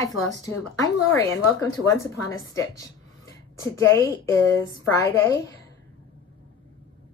Hi FlossTube, I'm Lori and welcome to Once Upon a Stitch. Today is Friday,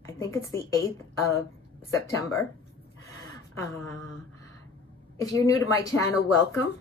I think it's the 8th of September. Uh, if you're new to my channel, welcome.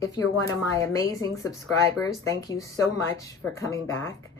If you're one of my amazing subscribers, thank you so much for coming back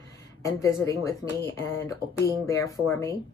and visiting with me and being there for me.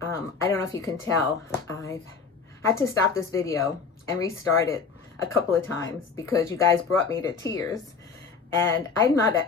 Um, I don't know if you can tell, I've had to stop this video and restart it a couple of times because you guys brought me to tears and I'm not a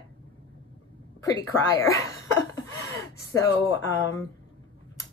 pretty crier. so, um,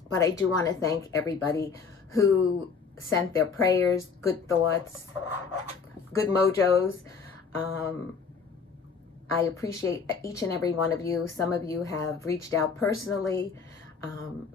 but I do want to thank everybody who sent their prayers, good thoughts, good mojos. Um, I appreciate each and every one of you. Some of you have reached out personally. Um,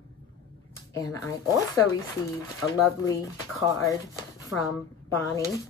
and I also received a lovely card from Bonnie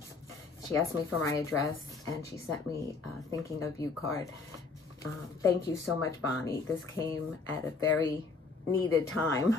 she asked me for my address and she sent me a thinking of you card. Um, thank you so much, Bonnie. This came at a very needed time.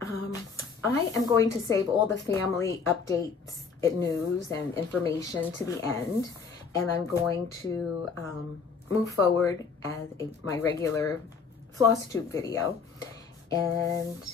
Um, I am going to save all the family updates, and news, and information to the end, and I'm going to um, move forward as a, my regular floss tube video. And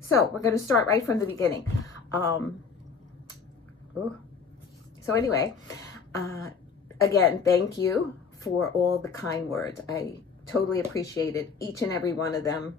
so we're going to start right from the beginning. Um, ooh, so anyway, uh, again, thank you for all the kind words. I totally appreciated each and every one of them.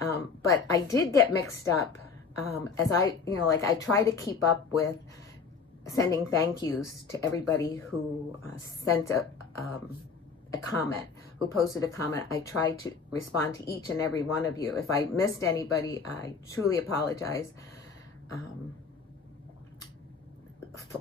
Um, but I did get mixed up um, as I, you know, like I try to keep up with sending thank yous to everybody who uh, sent a, um, a comment, who posted a comment. I try to respond to each and every one of you. If I missed anybody, I truly apologize. Um,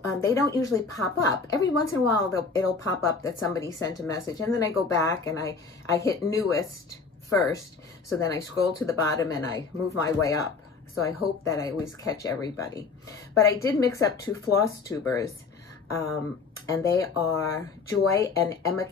um, they don't usually pop up. Every once in a while, it'll pop up that somebody sent a message, and then I go back and I, I hit newest first, so then I scroll to the bottom and I move my way up. So I hope that I always catch everybody. But I did mix up two floss tubers, um, and they are Joy and Emma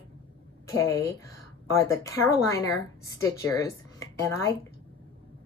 K are the Carolina Stitchers, and I,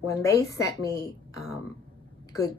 when they sent me um, good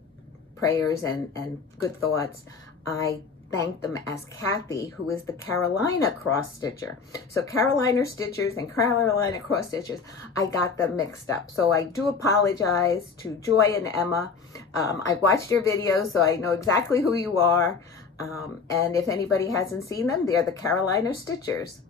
prayers and, and good thoughts, I thank them as Kathy, who is the Carolina cross stitcher. So Carolina stitchers and Carolina cross stitchers, I got them mixed up. So I do apologize to Joy and Emma. Um, I've watched your videos, so I know exactly who you are. Um, and if anybody hasn't seen them, they're the Carolina stitchers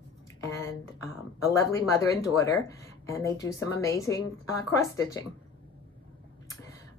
and um, a lovely mother and daughter. And they do some amazing uh, cross stitching.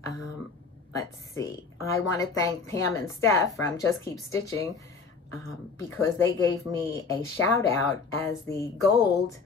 Um, let's see. I want to thank Pam and Steph from Just Keep Stitching um, because they gave me a shout out as the gold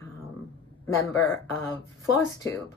um, member of Floss Tube.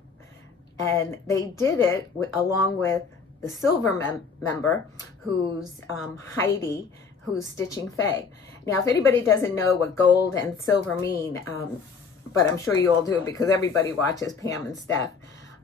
And they did it along with the silver mem member, who's um, Heidi, who's Stitching Faye. Now, if anybody doesn't know what gold and silver mean, um, but I'm sure you all do because everybody watches Pam and Steph,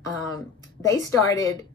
um, they started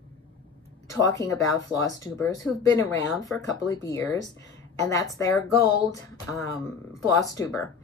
talking about floss tubers who've been around for a couple of years, and that's their gold um, floss tuber.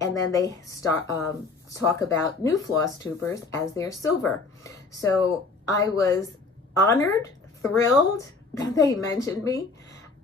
And then they start um, talk about new floss tubers as their silver. So I was honored, thrilled that they mentioned me.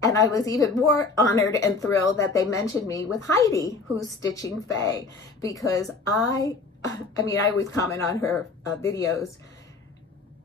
And I was even more honored and thrilled that they mentioned me with Heidi, who's stitching Faye, because I, I mean, I always comment on her uh, videos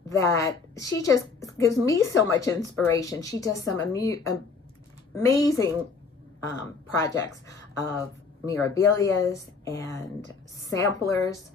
that she just gives me so much inspiration. She does some amazing um, projects of mirabilias and samplers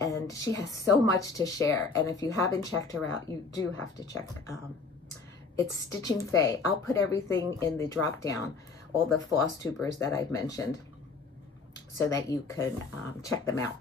and she has so much to share and if you haven't checked her out you do have to check um, it's Stitching Faye. I'll put everything in the drop down all the floss tubers that I've mentioned so that you can um, check them out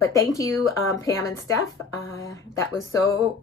but thank you, um, Pam and Steph. Uh, that was so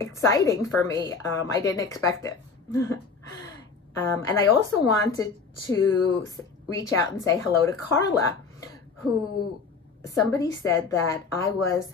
exciting for me. Um, I didn't expect it. um, and I also wanted to reach out and say hello to Carla, who somebody said that I was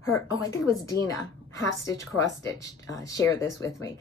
her, oh, I think it was Dena, half stitch, cross stitch, uh, share this with me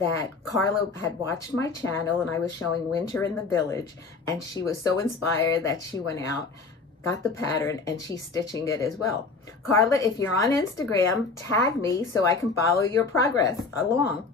that Carla had watched my channel and I was showing Winter in the Village and she was so inspired that she went out got the pattern and she's stitching it as well. Carla, if you're on Instagram, tag me so I can follow your progress along.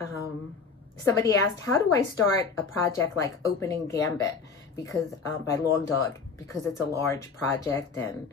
Um, somebody asked, how do I start a project like Opening Gambit because um, by Long Dog because it's a large project and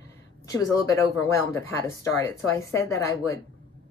she was a little bit overwhelmed of how to start it. So I said that I would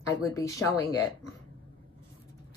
I would be showing it.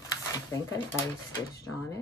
I think I, I stitched on it.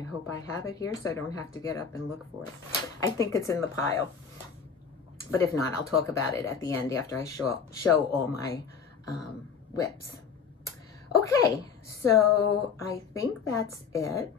I hope I have it here so I don't have to get up and look for it. I think it's in the pile. But if not, I'll talk about it at the end after I show, show all my um, WIPs. Okay, so I think that's it.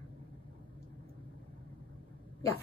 Yeah,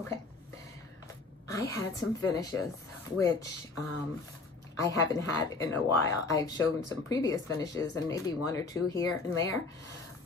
okay. I had some finishes, which um, I haven't had in a while. I've shown some previous finishes and maybe one or two here and there.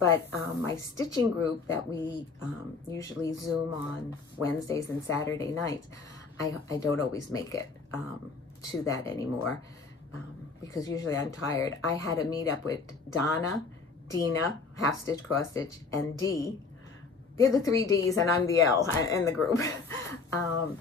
But um, my stitching group that we um, usually Zoom on Wednesdays and Saturday nights, I, I don't always make it um, to that anymore um, because usually I'm tired. I had a meet up with Donna, Dena, half stitch, cross stitch, and D. They're the three Ds and I'm the L in the group. Um,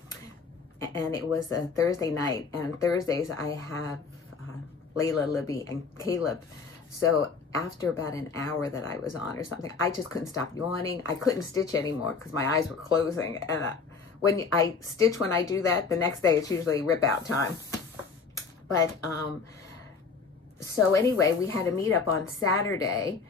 and it was a Thursday night. And Thursdays I have uh, Layla, Libby, and Caleb. So after about an hour that I was on or something, I just couldn't stop yawning. I couldn't stitch anymore because my eyes were closing. And uh, when I stitch, when I do that, the next day it's usually rip out time. But um, so anyway, we had a meetup on Saturday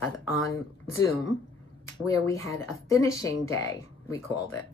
uh, on Zoom where we had a finishing day, we called it.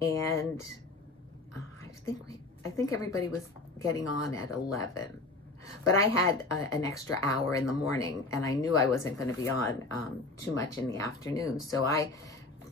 And I think we, I think everybody was getting on at 11. But I had a, an extra hour in the morning and I knew I wasn't going to be on um, too much in the afternoon. So I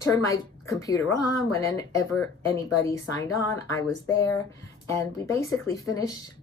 turned my computer on whenever anybody signed on, I was there. And we basically finished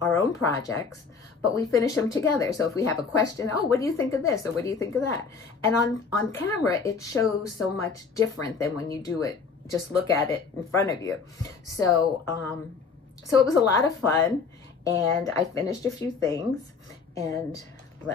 our own projects, but we finish them together. So if we have a question, oh, what do you think of this? Or what do you think of that? And on, on camera, it shows so much different than when you do it just look at it in front of you. So, um, so it was a lot of fun and I finished a few things and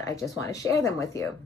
I just want to share them with you.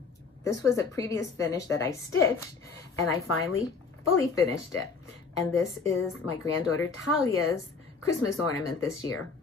This was a previous finish that I stitched and I finally fully finished it. And this is my granddaughter Talia's Christmas ornament this year.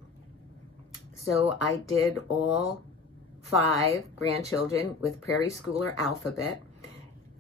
So I did all five grandchildren with Prairie Schooler alphabet.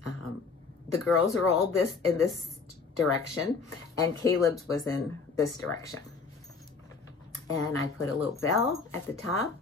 Um, the girls are all this in this direction and Caleb's was in this direction. And I put a little bell at the top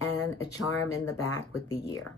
and a charm in the back with the year.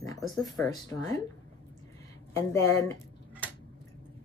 And that was the first one. And then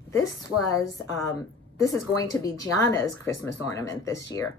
this was, um, this is going to be Gianna's Christmas ornament this year.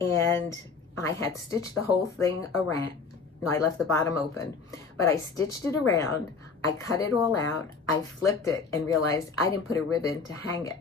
And I had stitched the whole thing around. No, I left the bottom open, but I stitched it around. I cut it all out. I flipped it and realized I didn't put a ribbon to hang it.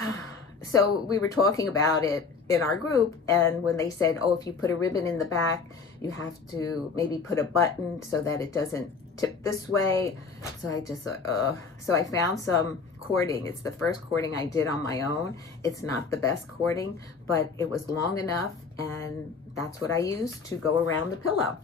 So we were talking about it in our group and when they said, oh, if you put a ribbon in the back, you have to maybe put a button so that it doesn't tip this way. So I just, uh, so I found some cording. It's the first cording I did on my own. It's not the best cording, but it was long enough and that's what I used to go around the pillow.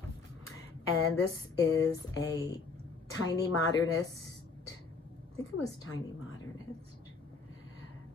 And this is a Tiny Modernist, I think it was Tiny Modernist,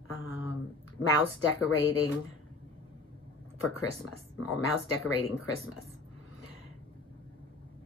um, mouse decorating for Christmas, or mouse decorating Christmas.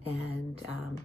And um,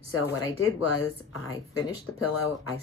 so what I did was I finished the pillow, I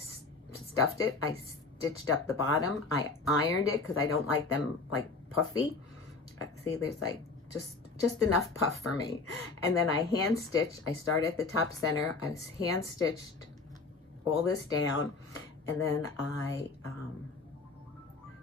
stuffed it, I stitched up the bottom, I ironed it because I don't like them like puffy. Uh, see, there's like just just enough puff for me. And then I hand stitched, I start at the top center, I hand stitched all this down, and then I um,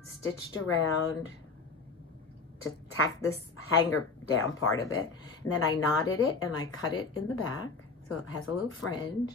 stitched around to tack this hanger down part of it. And then I knotted it and I cut it in the back. So it has a little fringe.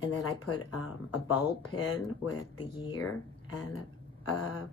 And then I put um, a bulb pin with the year and a, a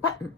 button.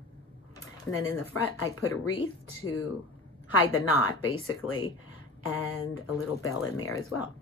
And then in the front, I put a wreath to hide the knot basically and a little bell in there as well.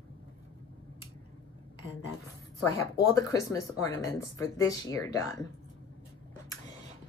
And that's, so I have all the Christmas ornaments for this year done.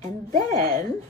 And then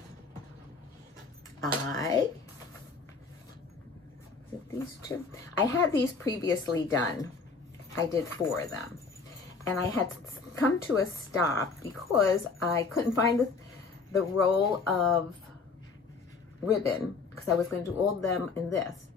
I, these two? I had these previously done. I did four of them. And I had to come to a stop because I couldn't find the, the roll of ribbon because I was going to do all of them in this.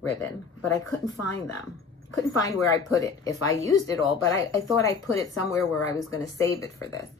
ribbon, but I couldn't find them. Couldn't find where I put it. If I used it all, but I, I thought I put it somewhere where I was going to save it for this.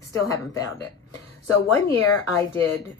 Still haven't found it. So one year I did,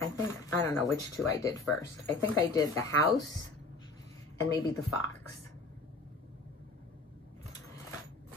I think, I don't know which two I did first. I think I did the house and maybe the fox.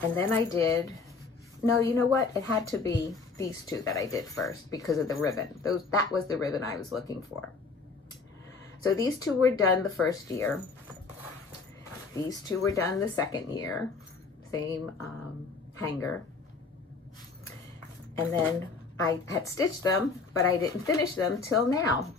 And then I did, no, you know what? It had to be these two that I did first because of the ribbon. Those That was the ribbon I was looking for. So these two were done the first year. These two were done the second year. Same um, hanger. And then I had stitched them, but I didn't finish them till now.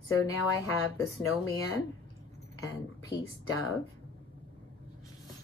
So now I have the snowman and peace dove.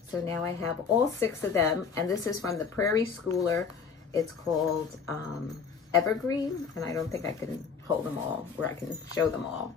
So now I have all six of them, and this is from the Prairie Schooler. It's called um, Evergreen, and I don't think I can hold them all, or I can show them all.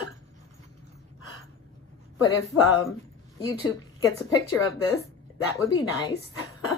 but if um, YouTube gets a picture of this, that would be nice.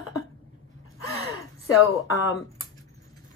so um,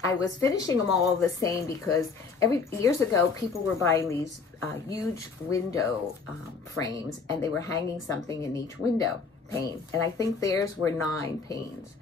I was finishing them all the same because every years ago people were buying these uh, huge window um, frames and they were hanging something in each window pane. And I think theirs were nine panes.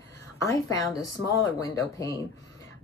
I found a smaller window pane.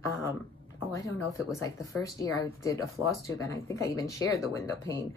Um, oh, I don't know if it was like the first year I did a floss tube and I think I even shared the window pane.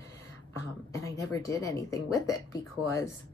Um, and I never did anything with it because,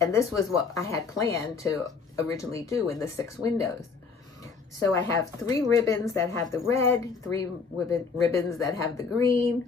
and this was what I had planned to originally do in the six windows. So I have three ribbons that have the red, three ribbon, ribbons that have the green,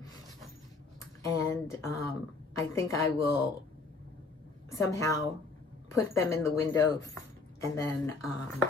and um, I think I will somehow put them in the window and then um,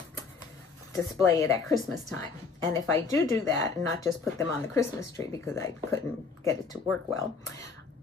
display it at Christmas time. And if I do do that and not just put them on the Christmas tree because I couldn't get it to work well,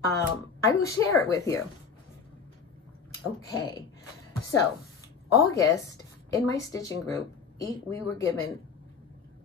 um, I will share it with you. Okay, so August in my stitching group, we were given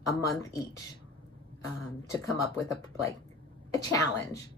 a month each um, to come up with a like a challenge,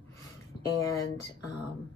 and um,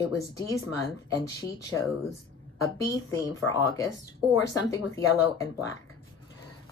it was Dee's month, and she chose a bee theme for August or something with yellow and black.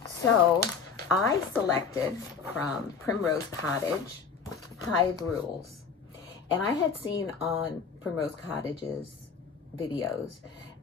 So I selected from Primrose Cottage Hive Rules. And I had seen on Primrose Cottage's videos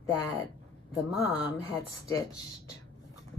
that the mom had stitched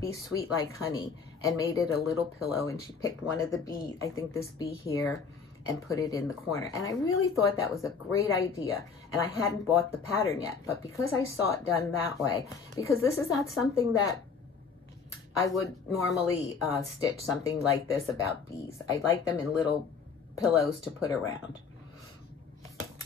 Be Sweet Like Honey and made it a little pillow and she picked one of the bee, I think this bee here, and put it in the corner. And I really thought that was a great idea. And I hadn't bought the pattern yet, but because I saw it done that way, because this is not something that I would normally uh, stitch something like this about bees. I like them in little pillows to put around.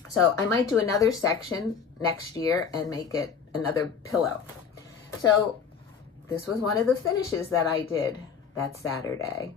So I might do another section next year and make it another pillow. So this was one of the finishes that I did that Saturday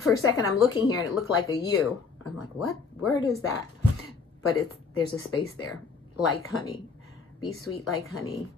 for a second I'm looking here and it looked like a U. I'm like, what word is that? But it's there's a space there, like honey. Be sweet like honey.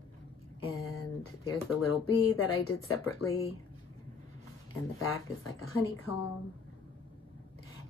And there's the little bee that I did separately. And the back is like a honeycomb.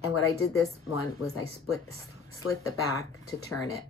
And what I did this one was I split slit the back to turn it.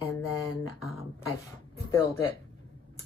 And then um, I filled it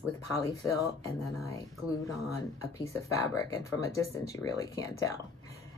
with polyfill and then I glued on a piece of fabric and from a distance you really can't tell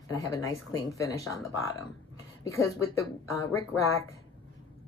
and I have a nice clean finish on the bottom. Because with the uh, Rick Rack,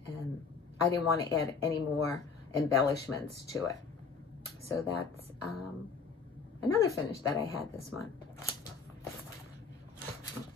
and I didn't want to add any more embellishments to it. So that's um, another finish that I had this month.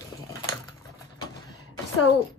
Okay. So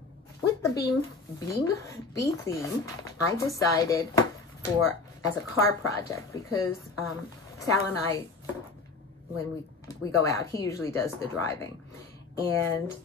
with the beam, beam, bee theme, I decided for as a car project because um, Sal and I, when we, we go out, he usually does the driving and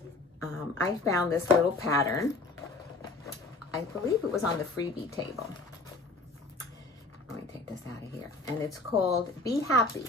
um, I found this little pattern. I believe it was on the freebie table. Let me take this out of here. And it's called Be Happy.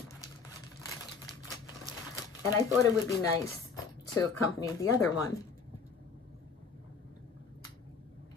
And I thought it would be nice to accompany the other one.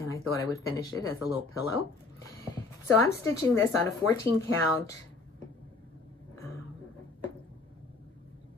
And I thought I would finish it as a little pillow. So I'm stitching this on a 14 count um,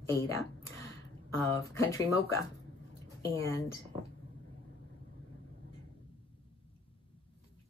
Aida of Country Mocha. And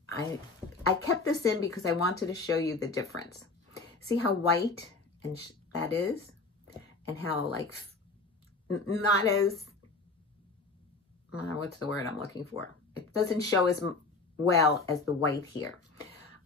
I, I kept this in because I wanted to show you the difference. See how white and that is? And how like, not as uh, what's the word I'm looking for? It doesn't show as well as the white here.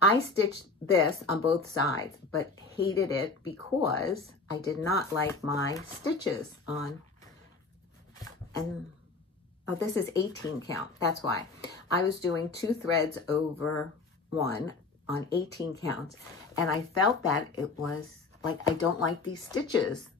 I stitched this on both sides, but hated it because I did not like my stitches on, and oh, this is 18 count. That's why. I was doing two threads over one on 18 counts, and I felt that it was like, I don't like these stitches.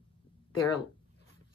They're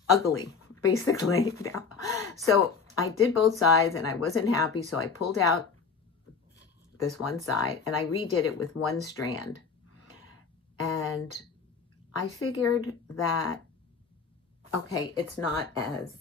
ugly, basically. so I did both sides and I wasn't happy, so I pulled out this one side and I redid it with one strand. And I figured that, okay, it's not as,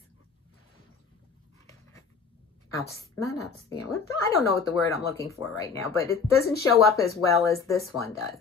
not outstanding. I don't know what the word I'm looking for right now, but it doesn't show up as well as this one does.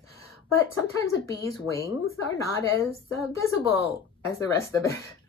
But sometimes a bee's wings are not as uh, visible as the rest of it.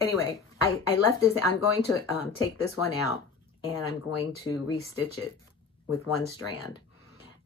anyway, I, I left this, I'm going to um, take this one out and I'm going to restitch it with one strand.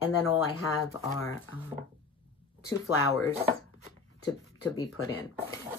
And then all I have are um, two flowers to, to be put in.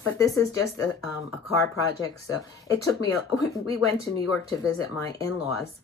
But this is just a, um, a car project. So it took me, a, we went to New York to visit my in-laws,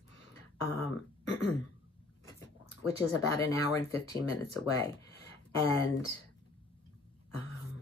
um, which is about an hour and 15 minutes away. And um,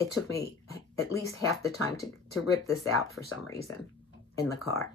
it took me at least half the time to, to rip this out for some reason in the car.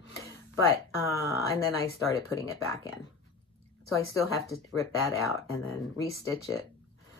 But, uh, and then I started putting it back in. So I still have to rip that out and then restitch it.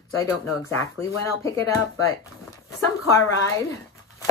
So I don't know exactly when I'll pick it up, but some car ride.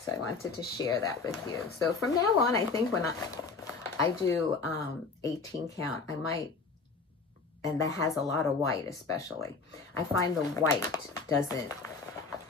so I wanted to share that with you. So from now on, I think when I, I do um, 18 count, I might, and that has a lot of white especially. I find the white doesn't,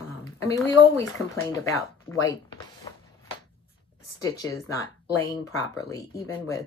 um, I mean, we always complained about white stitches not laying properly, even with,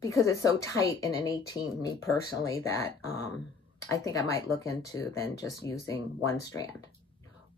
because it's so tight in an 18, me personally, that um, I think I might look into then just using one strand.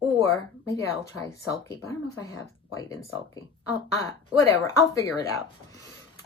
Or maybe I'll try sulky, but I don't know if I have white and sulky. Oh, uh, whatever, I'll figure it out.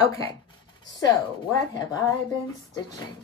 Okay, so what have I been stitching?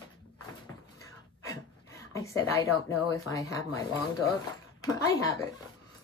I said I don't know if I have my long dog. I have it.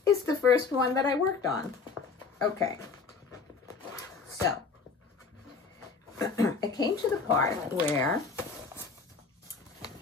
It's the first one that I worked on. Okay. So, it came to the part where,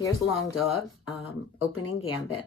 here's Long Dog, um, opening Gambit.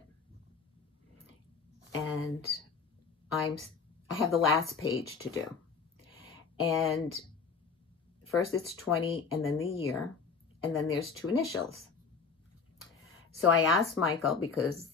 And I'm, I have the last page to do. And first it's 20 and then the year. And then there's two initials. So I asked Michael, because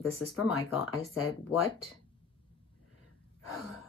this is for Michael, I said, what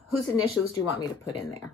whose initials do you want me to put in there?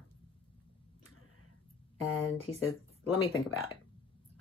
And he said, let me think about it.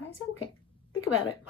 I said, okay, think about it.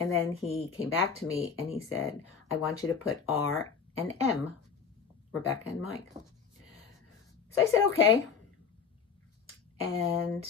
And then he came back to me and he said, I want you to put R and M, Rebecca and Mike. So I said, okay. And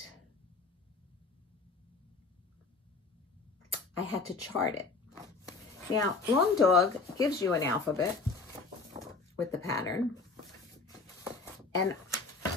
I had to chart it. Now, Long Dog gives you an alphabet with the pattern. And,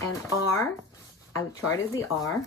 and R, I charted the R,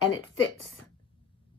and it fits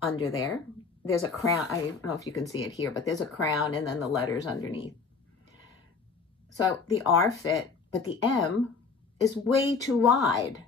under there. There's a crown, I don't know if you can see it here, but there's a crown and then the letters underneath. So the R fit, but the M is way too wide.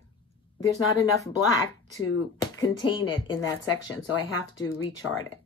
There's not enough black to contain it in that section, so I have to rechart it.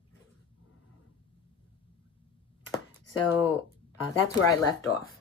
So uh, that's where I left off.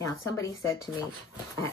Now, somebody said to me,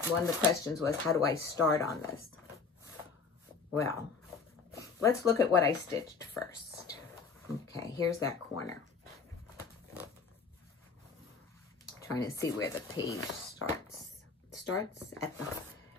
one of the questions was, how do I start on this? Well, let's look at what I stitched first. Okay, here's that corner. Trying to see where the page starts. It starts at the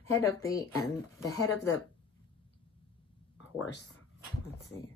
head of the, and the head of the horse. Let's see.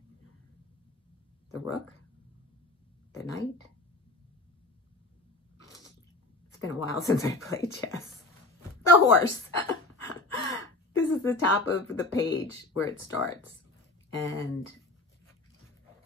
The rook, the knight, been a while since I played chess. The horse. this is the top of the page where it starts. And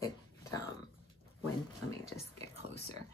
it um, went, let me just get closer.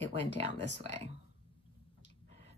It went down this way.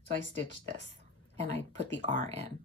So I stitched this and I put the R in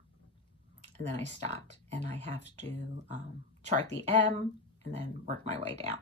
and then I stopped and I have to um, chart the M and then work my way down.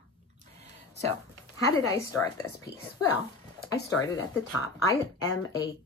So how did I start this piece? Well, I started at the top. I am a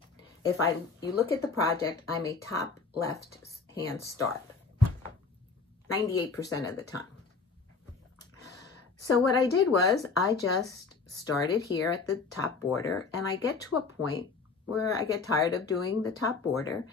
if I you look at the project, I'm a top left hand start 98% of the time. So what I did was I just started here at the top border and I get to a point where I get tired of doing the top border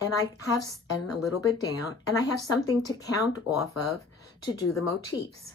and I have, and a little bit down, and I have something to count off of to do the motifs.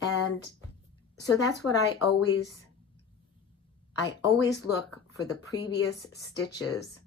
And so that's what I always, I always look for the previous stitches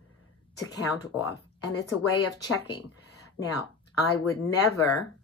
to count off. And it's a way of checking. Now, I would never,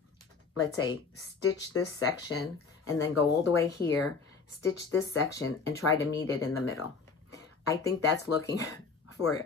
let's say, stitch this section and then go all the way here, stitch this section and try to meet it in the middle. I think that's looking for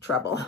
trouble.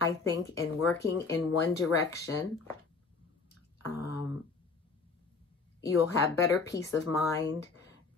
I think in working in one direction, um, you'll have better peace of mind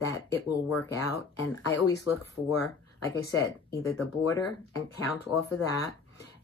that it will work out. And I always look for, like I said, either the border and count off of that.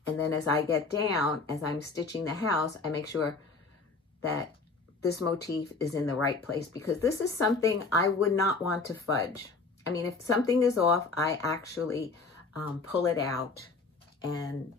And then as I get down, as I'm stitching the house, I make sure that this motif is in the right place because this is something I would not want to fudge. I mean, if something is off, I actually um, pull it out and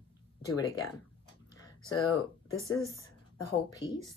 do it again. So this is the whole piece.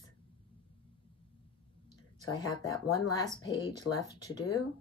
So I have that one last page left to do.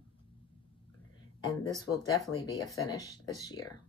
And this will definitely be a finish this year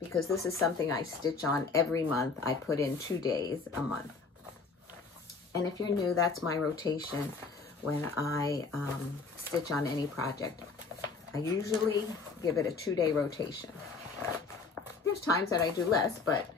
because this is something I stitch on every month. I put in two days a month. And if you're new, that's my rotation when I um, stitch on any project. I usually give it a two-day rotation. There's times that I do less, but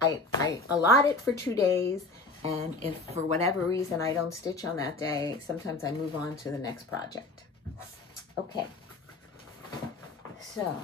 I, I allot it for two days. And if for whatever reason I don't stitch on that day, sometimes I move on to the next project. Okay. So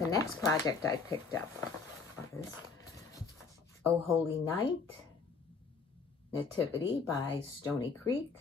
the next project I picked up was Oh Holy Night Nativity by Stony Creek.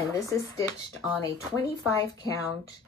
And this is stitched on a 25 count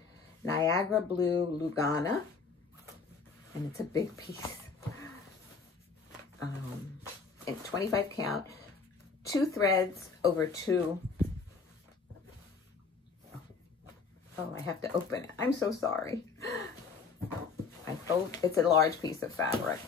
Niagara Blue Lugana. And it's a big piece. Um, and 25 count, two threads over two. Oh, I have to open it. I'm so sorry. I hope it's a large piece of fabric.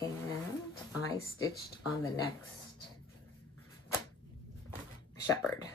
And I stitched on the next shepherd.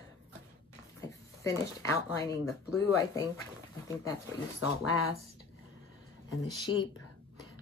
I finished outlining the blue, I think. I think that's what you saw last. And the sheep.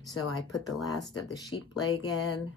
So I put the last of the sheep leg in,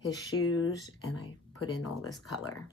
his shoes, and I put in all this color.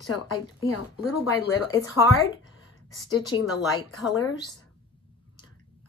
So I, you know, little by little, it's hard stitching the light colors.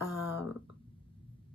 Um,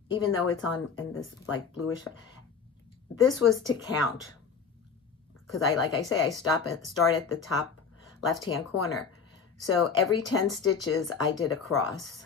even though it's on in this like bluish, this was to count because I, like I say, I stop at start at the top left-hand corner. So every 10 stitches, I did a cross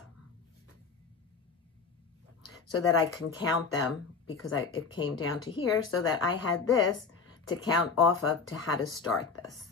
so that I can count them because I, it came down to here so that I had this to count off of to how to start this.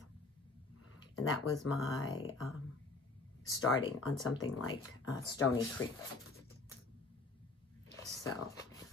And that was my um, starting on something like uh, Stony Creek. So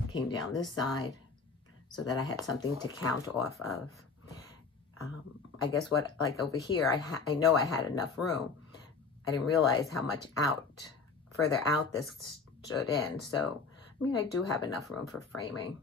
came down this side, so that I had something to count off of. Um, I guess what, like over here, I, I know I had enough room. I didn't realize how much out, further out this stood in. So, I mean, I do have enough room for framing,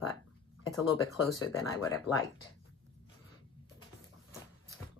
but it's a little bit closer than I would have liked.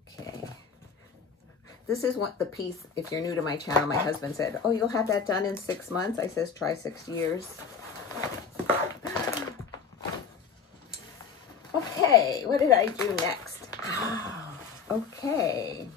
Okay. This is what the piece, if you're new to my channel, my husband said, oh, you'll have that done in six months. I says, try six years. Okay, what did I do next? Oh, okay.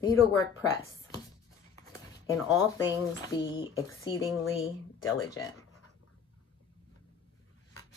Needlework press. In all things, be exceedingly diligent.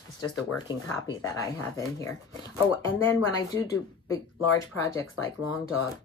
It's just a working copy that I have in here. Oh, and then when I do do big, large projects like Long Dog,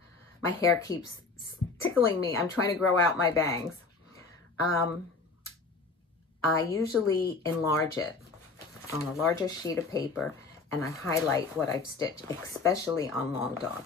my hair keeps tickling me. I'm trying to grow out my bangs. Um, I usually enlarge it on a larger sheet of paper and I highlight what I've stitched, especially on Long Dog.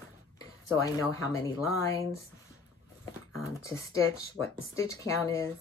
So I know how many lines um, to stitch, what the stitch count is.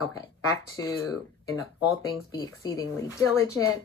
Okay, back to in all things be exceedingly diligent.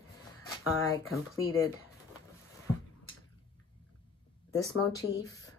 I completed this motif,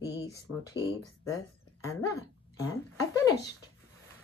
these motifs, this and that, and I finished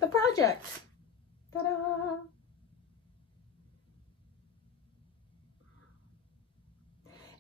the project. Ta-da!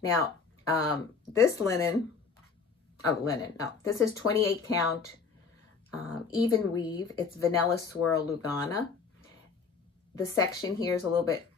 Now, um, this linen, oh, linen, no, this is 28 count um, even weave. It's Vanilla Swirl Lugana. The section here is a little bit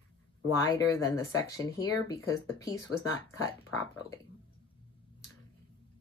wider than the section here because the piece was not cut properly.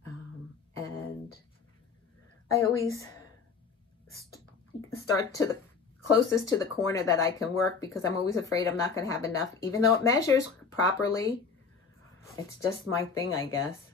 Um, and I always st start to the closest to the corner that I can work because I'm always afraid I'm not going to have enough, even though it measures properly. It's just my thing, I guess.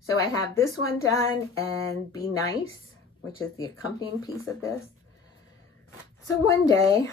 So I have this one done and Be Nice, which is the accompanying piece of this. So one day,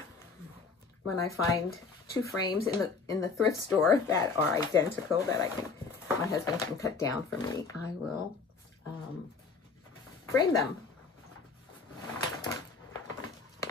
when I find two frames in the in the thrift store that are identical that I can my husband can cut down for me, I will um, frame them.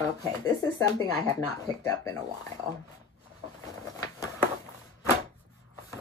Okay, this is something I have not picked up in a while.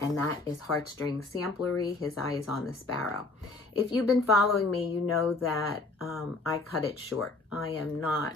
And that is Heartstring Samplery. His Eye is on the Sparrow. If you've been following me, you know that um, I cut it short. I am not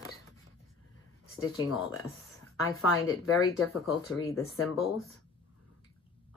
stitching all this. I find it very difficult to read the symbols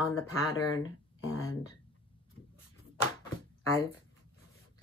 on the pattern and I've,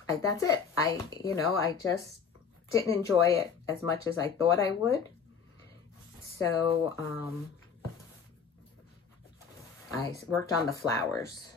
I, that's it. I, you know, I just didn't enjoy it as much as I thought I would. So, um, I worked on the flowers.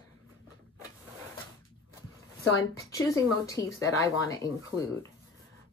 So I'm choosing motifs that I want to include.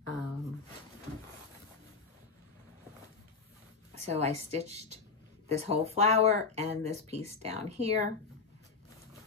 Um, so I stitched this whole flower and this piece down here.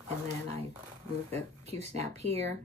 And then I moved the Q-snap here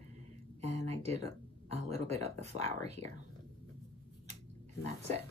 and I did a, a little bit of the flower here. And that's it.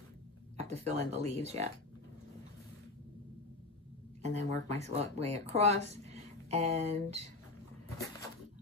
I have to fill in the leaves yet. And then work my way across. And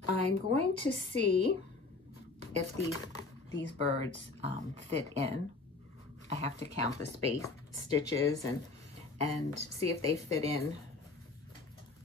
I'm going to see if these, these birds um, fit in. I have to count the space stitches and, and see if they fit in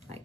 like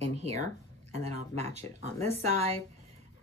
in here. And then I'll match it on this side.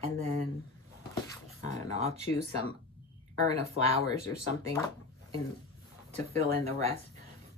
And then, I don't know, I'll choose some urn of flowers or something in to fill in the rest.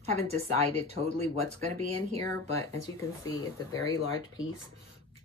Haven't decided totally what's going to be in here, but as you can see, it's a very large piece.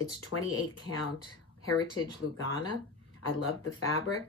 It's 28 count Heritage Lugana. I love the fabric.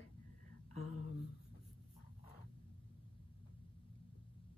Um,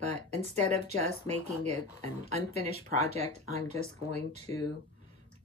but instead of just making it an unfinished project, I'm just going to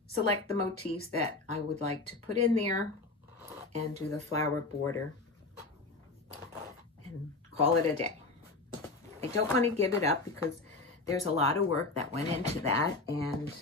select the motifs that I would like to put in there and do the flower border and call it a day. I don't want to give it up because there's a lot of work that went into that and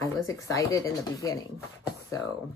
I was excited in the beginning. So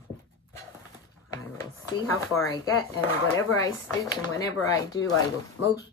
I will see how far I get and whatever I stitch and whenever I do, I will most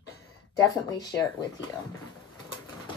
definitely share it with you.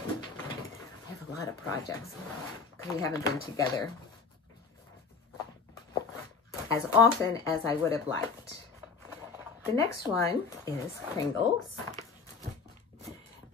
I have a lot of projects because we haven't been together as often as I would have liked. The next one is Kringles.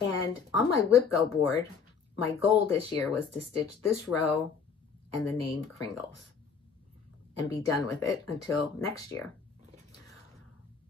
And on my WIPGO board, my goal this year was to stitch this row and the name Kringles and be done with it until next year.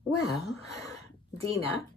Well, Dena,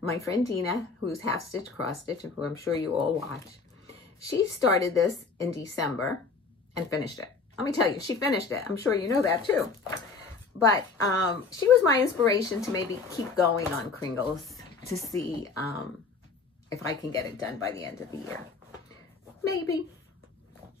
my friend Dena, who's half stitch cross stitch and who I'm sure you all watch, she started this in December and finished it. Let me tell you, she finished it. I'm sure you know that too. But um, she was my inspiration to maybe keep going on Kringles to see um, if I can get it done by the end of the year. Maybe,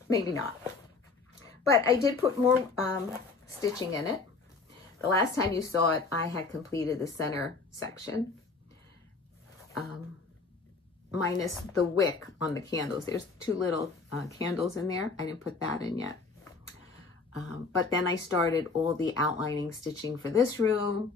maybe not. But I did put more um, stitching in it. The last time you saw it, I had completed the center section. Um, minus the wick on the candles. There's two little uh, candles in there. I didn't put that in yet. Um, but then I started all the outlining stitching for this room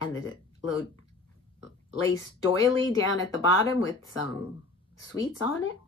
and the little lace doily down at the bottom with some sweets on it.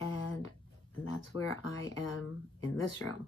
And, and that's where I am in this room.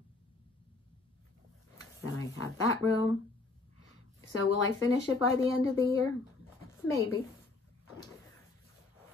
Then I have that room. So will I finish it by the end of the year? Maybe.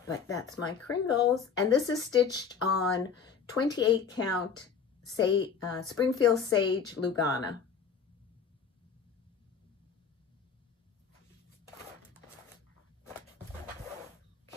But that's my Kringles. And this is stitched on 28 count say, uh, Springfield Sage Lugana.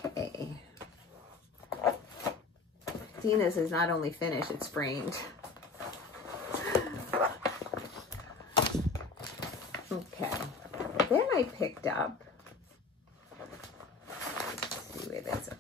Okay. Dena's is not only finished, it's framed. Okay. Then I picked up, see where there's a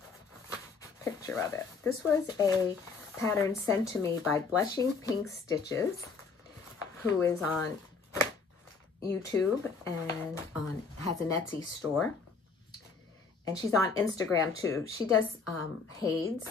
picture of it. This was a pattern sent to me by Blushing Pink Stitches, who is on YouTube and on has an Etsy store. And she's on Instagram too. She does um, HAEDs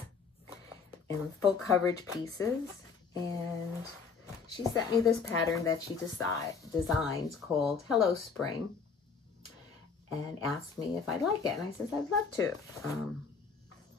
and full coverage pieces. And she sent me this pattern that she decide, designs called Hello Spring and asked me if I'd like it. And I says, I'd love to um,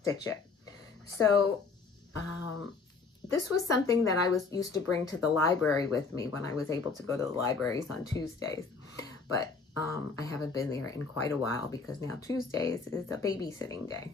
stitch it. So um, this was something that I was used to bring to the library with me when I was able to go to the libraries on Tuesdays. But um, I haven't been there in quite a while because now Tuesdays is a babysitting day.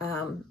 Um,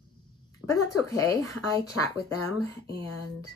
but that's okay. I chat with them and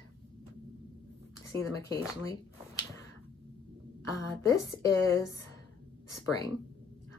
see them occasionally. Uh, this is spring.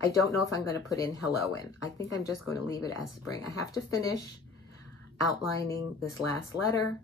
I don't know if I'm going to put in hello in. I think I'm just going to leave it as spring. I have to finish outlining this last letter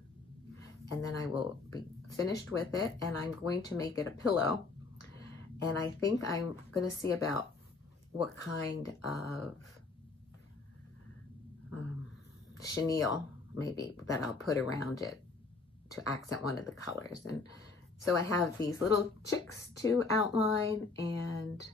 and then I will be finished with it and I'm going to make it a pillow. And I think I'm going to see about what kind of um, chenille maybe that I'll put around it to accent one of the colors. And so I have these little chicks to outline and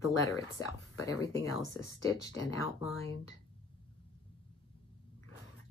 the letter itself but everything else is stitched and outlined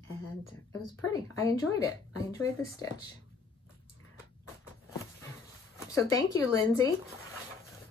and it was pretty. I enjoyed it. I enjoyed the stitch. So thank you, Lindsay,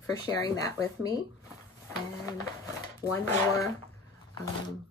for sharing that with me. And one more um,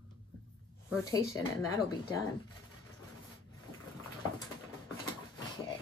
rotation and that'll be done. Okay.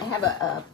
I have a,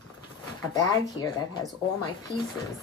a, a bag here that has all my pieces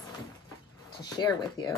to share with you.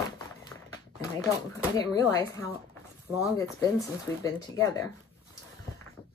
And I don't, I didn't realize how long it's been since we've been together.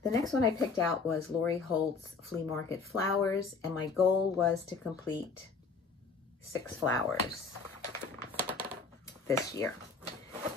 The next one I picked out was Lori Holt's Flea Market Flowers, and my goal was to complete six flowers this year.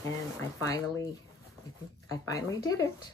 And I finally, I finally did it.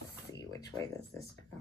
Let's see, which way does this go?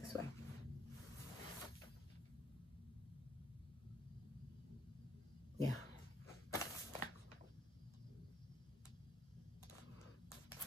This way. Yeah.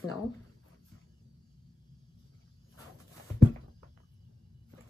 No.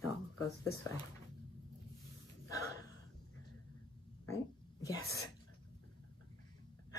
No, goes this way. Right? Yes.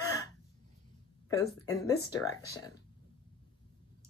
goes in this direction.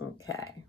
Okay.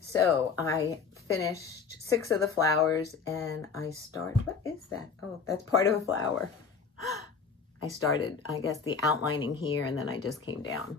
So I finished six of the flowers and I start, what is that? Oh, that's part of a flower. I started, I guess, the outlining here and then I just came down.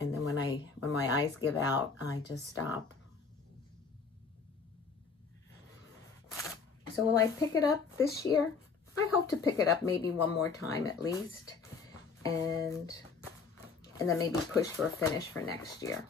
And then when I, when my eyes give out, I just stop. So will I pick it up this year? I hope to pick it up maybe one more time at least. And, and then maybe push for a finish for next year.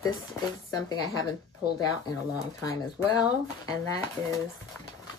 This is something I haven't pulled out in a long time as well, and that is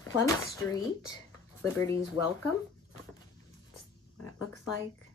Plum Street, Liberty's Welcome. That's what it looks like.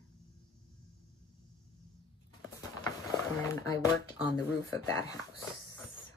And I worked on the roof of that house.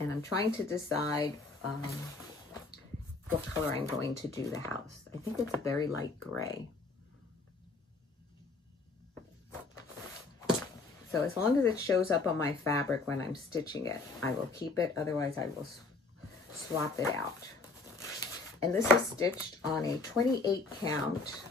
And I'm trying to decide um, what color I'm going to do the house. I think it's a very light gray. So as long as it shows up on my fabric when I'm stitching it, I will keep it. Otherwise, I will swap it out. And this is stitched on a 28 count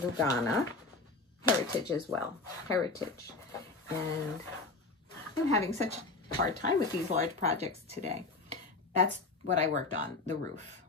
Lugana Heritage as well. Heritage. And I'm having such a hard time with these large projects today. That's what I worked on, the roof.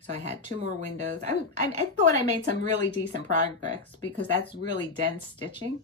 So I had two more windows. I, I, I thought I made some really decent progress because that's really dense stitching.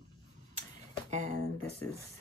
And this is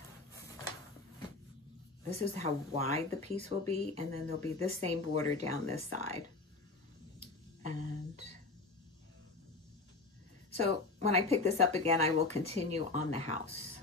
this is how wide the piece will be. And then there'll be the same border down this side. And so when I pick this up again, I will continue on the house.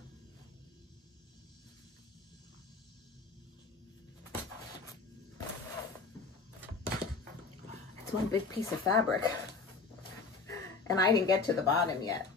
It's one big piece of fabric. And I didn't get to the bottom yet.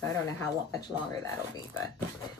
So I don't know how much longer that'll be, but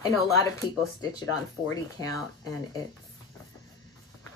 I know a lot of people stitch it on 40 count and it's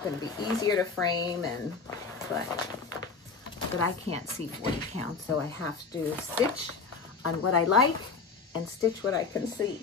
gonna be easier to frame and, but, but I can't see 40 count, so I have to stitch on what I like and stitch what I can see.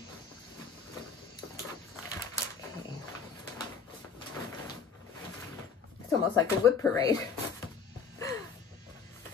Okay. It's almost like a wood parade.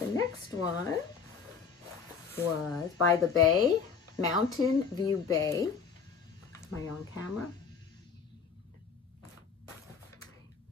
The next one was By the Bay Mountain View Bay, my own camera.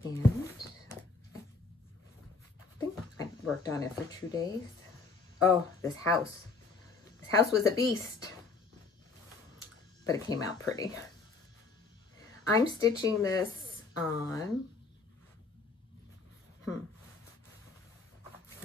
And I think I worked on it for two days. Oh, this house. This house was a beast, but it came out pretty. I'm stitching this on,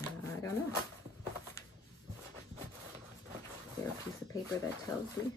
Uh, I don't know Is there a piece of paper that tells me?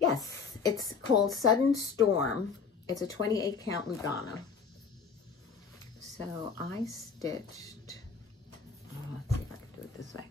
Yes, it's called Sudden Storm. It's a 28 count Lugana. So I stitched, oh, let's see if I can do it this way.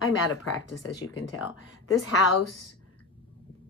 I'm out of practice, as you can tell. This house,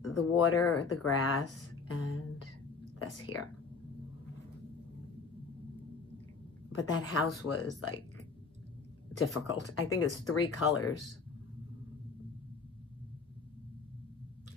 the water, the grass, and this here. But that house was like difficult. I think it's three colors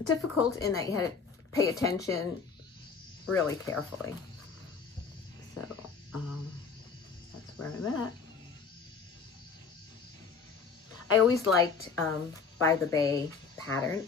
difficult in that you had to pay attention really carefully. So um, that's where I'm at. I always liked um, By the Bay pattern,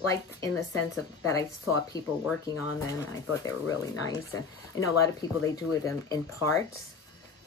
like in the sense of that I saw people working on them and I thought they were really nice. And I know a lot of people, they do it in, in parts.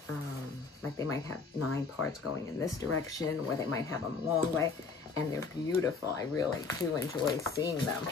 Um, like they might have nine parts going in this direction, or they might have them a long way and they're beautiful. I really do enjoy seeing them.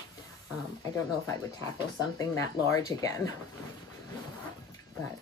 Um, I don't know if I would tackle something that large again, but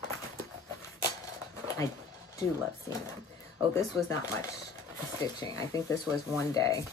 I do love seeing them. Oh, this was not much stitching. I think this was one day.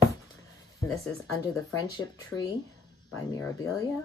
And this is Under the Friendship Tree by Mirabilia.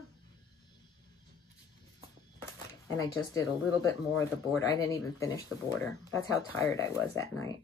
And I just did a little bit more of the border. I didn't even finish the border. That's how tired I was that night.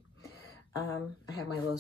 Um, I have my little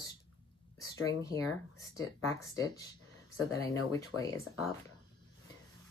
string here, back stitch, so that I know which way is up.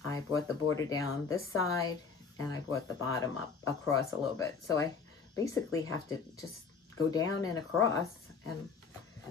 I brought the border down this side and I brought the bottom up across a little bit. So I basically have to just go down and across and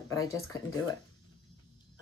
but I just couldn't do it.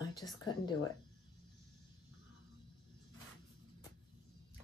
I just couldn't do it.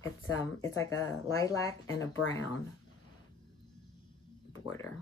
It's um it's like a lilac and a brown border.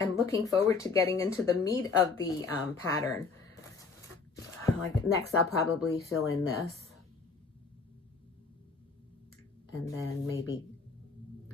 I'm looking forward to getting into the meat of the um, pattern. Like next, I'll probably fill in this. And then maybe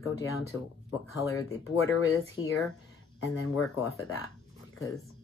go down to what color the border is here and then work off of that because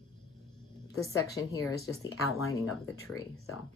this section here is just the outlining of the tree. So,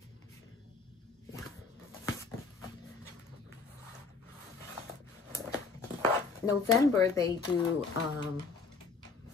November, they do um,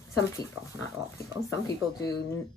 some people, not all people, some people do,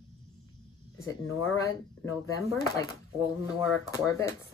is it Nora November? Like old Nora Corbett's,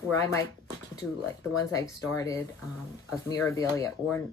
where I might do like the ones I've started um, of Mirabilia or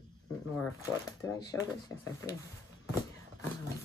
Nora Corbett. Did I show this? Yes, I did. Um,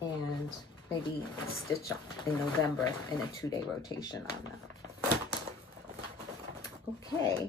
and maybe stitch in November in a two-day rotation on that. Okay.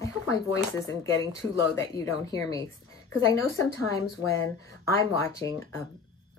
I hope my voice isn't getting too low that you don't hear me because I know sometimes when I'm watching a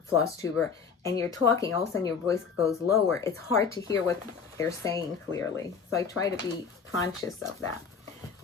floss tuber and you're talking, all of a sudden your voice goes lower. It's hard to hear what they're saying clearly. So I try to be conscious of that.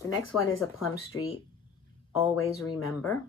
The next one is a Plum Street, Always Remember.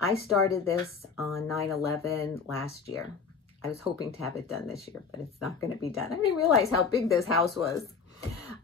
I started this on 9-11 last year. I was hoping to have it done this year, but it's not going to be done. I didn't realize how big this house was.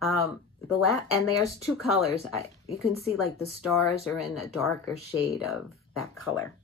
Um, the la and there's two colors. I, you can see like the stars are in a darker shade of that color.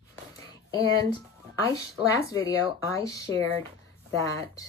And I last video I shared that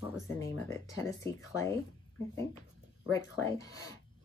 what was the name of it? Tennessee clay, I think, red clay.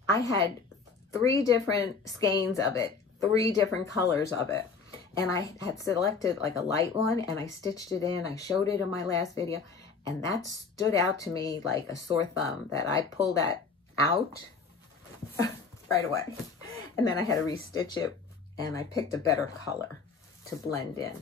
I had three different skeins of it, three different colors of it. And I had selected like a light one and I stitched it in. I showed it in my last video. And that stood out to me like a sore thumb that I pulled that out right away. And then I had to restitch it and I picked a better color to blend in.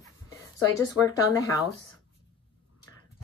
So I just worked on the house.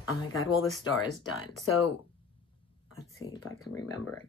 I got all the stars done. So let's see if I can remember it.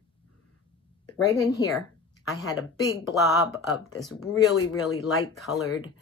Right in here, I had a big blob of this really, really light colored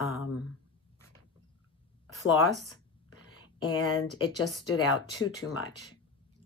um, floss and it just stood out too, too much,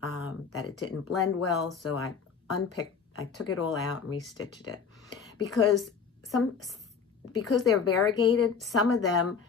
um, that it didn't blend well. So I unpicked, I took it all out and restitched it because some, because they're variegated, some of them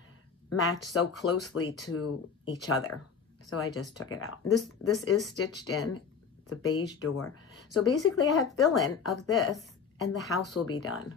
match so closely to each other. So I just took it out. This, this is stitched in, the beige door. So basically I have fill-in of this and the house will be done.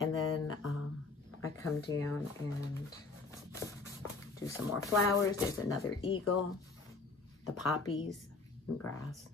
And then um, I come down and do some more flowers. There's another eagle, the poppies and grass.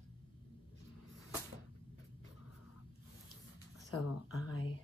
So I,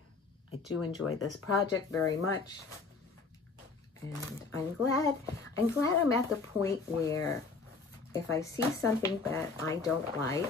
I do enjoy this project very much. And I'm glad, I'm glad I'm at the point where if I see something that I don't like,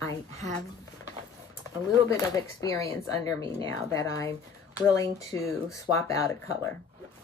I have a little bit of experience under me now that I'm willing to swap out a color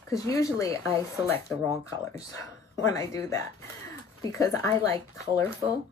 because usually I select the wrong colors when I do that because I like colorful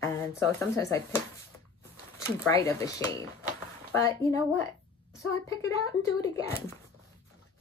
and so sometimes I pick too bright of a shade. But you know what? So I pick it out and do it again.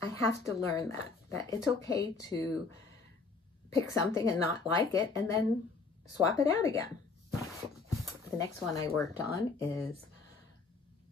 I have to learn that that it's okay to pick something and not like it and then swap it out again. The next one I worked on is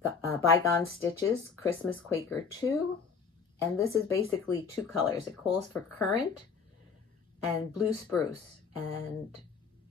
the uh, Bygone Stitches Christmas Quaker 2 and this is basically two colors. It calls for currant and blue spruce. And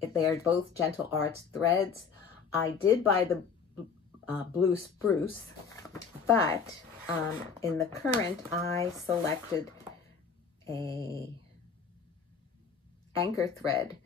they are both Gentle Arts threads. I did buy the uh, blue spruce, but um, in the currant, I selected a anchor thread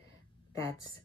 that's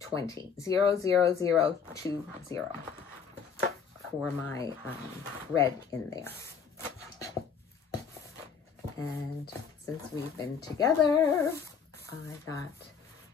20, 0, 0, 0, 2, 0 for my um, red in there. And since we've been together, I got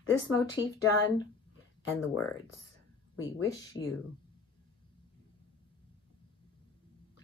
this motif done and the words. We wish you.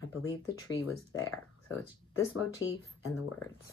I believe the tree was there. So it's this motif and the words.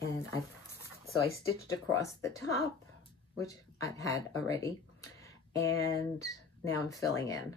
And I, so I stitched across the top, which I had already. And now I'm filling in.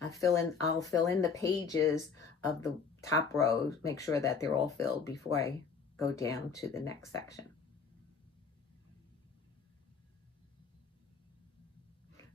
I fill in, I'll fill in the pages of the top rows, make sure that they're all filled before I go down to the next section.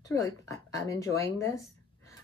It's really, I'm enjoying this.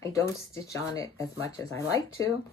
I don't stitch on it as much as I like to,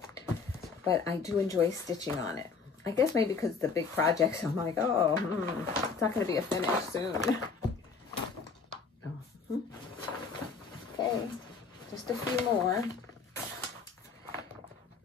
but I do enjoy stitching on it. I guess maybe because the big projects, I'm like, oh, hmm, it's not going to be a finish soon. Oh, hmm. Okay, just a few more.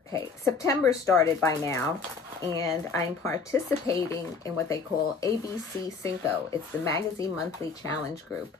Okay, September started by now, and I'm participating in what they call ABC Cinco. It's the magazine monthly challenge group.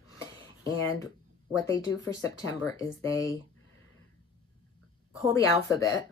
And what they do for September is they call the alphabet.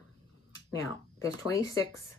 Now, there's 26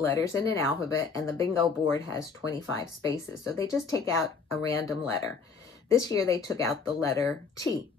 letters in an alphabet, and the bingo board has 25 spaces. So they just take out a random letter. This year, they took out the letter T.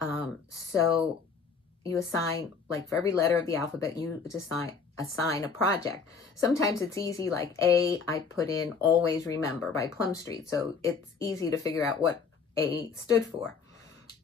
Um, so you assign, like for every letter of the alphabet, you assign, assign a project. Sometimes it's easy, like A, I put in Always Remember by Plum Street. So it's easy to figure out what A stood for.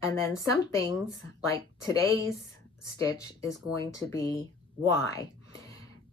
And then some things, like today's stitch is going to be Y.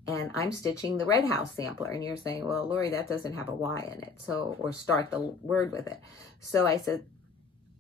And I'm stitching the Red House sampler. And you're saying, well, Lori, that doesn't have a Y in it. So, or start the word with it. So I said,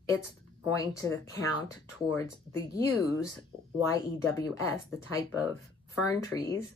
it's going to count towards the yews, Y-E-W-S, the type of fern trees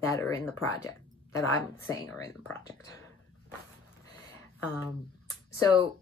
that are in the project, that I'm saying are in the project. Um, so,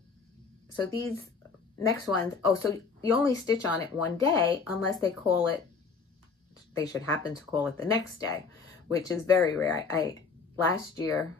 so these next ones, oh, so you only stitch on it one day unless they call it, they should happen to call it the next day, which is very rare. I, I last year,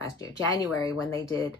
last year, January, when they did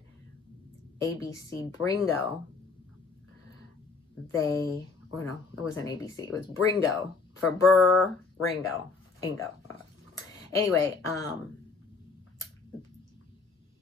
ABC Bringo, they, or no, it wasn't ABC, it was Bringo for Burr Ringo, Ingo. Anyway, um,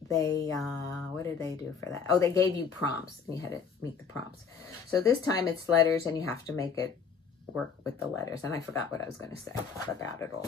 they, uh, what did they do for that? Oh, they gave you prompts and you had to meet the prompts. So this time it's letters and you have to make it work with the letters. And I forgot what I was going to say about it all.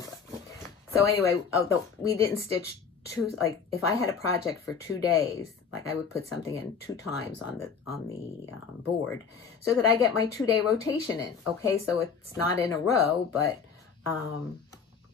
So anyway, oh, although we didn't stitch two, like if I had a project for two days, like I would put something in two times on the, on the um, board so that I get my two day rotation in. Okay. So it's not in a row, but, um,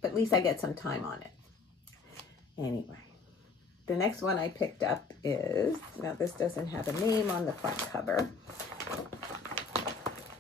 but at least I get some time on it. Anyway, the next one I picked up is, now this doesn't have a name on the front cover.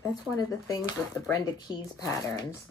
That's one of the things with the Brenda Keyes patterns.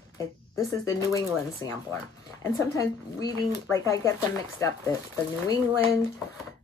This is the New England sampler. And sometimes reading, like I get them mixed up, the, the New England,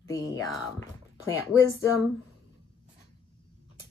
the um, Plant Wisdom.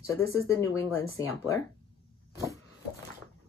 So this is the New England sampler.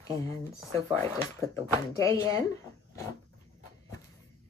And so far I just put the one day in.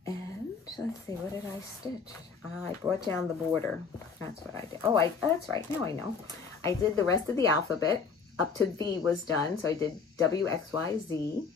And let's see, what did I stitch? I brought down the border. That's what I did. Oh, I, that's right, now I know. I did the rest of the alphabet. Up to V was done, so I did W, X, Y, Z.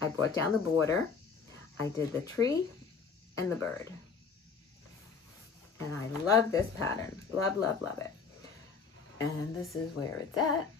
I brought down the border. I did the tree and the bird. And I love this pattern. Love, love, love it. And this is where it's at.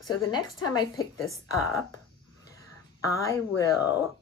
So the next time I pick this up, I will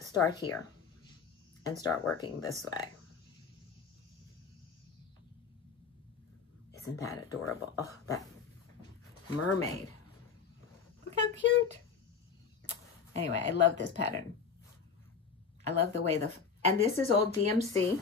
start here and start working this way. Isn't that adorable? Oh, that mermaid. Look how cute. Anyway, I love this pattern. I love the way the, and this is all DMC.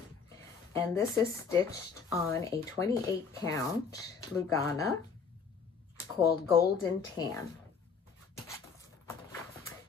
And this is stitched on a 28 count Lugana called Golden Tan.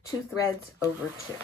Two threads over two.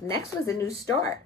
Next was a new start.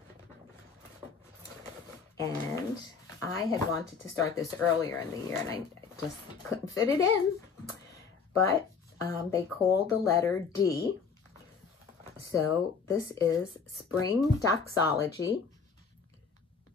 And I had wanted to start this earlier in the year and I just couldn't fit it in. But um, they call the letter D. So this is Spring Doxology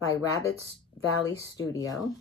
by Rabbit Valley Studio.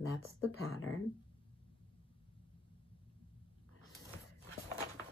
that's the pattern.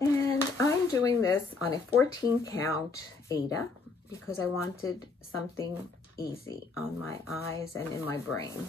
And I'm doing this on a 14 count Aida because I wanted something easy on my eyes and in my brain.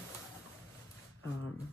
Um,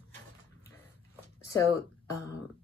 so um,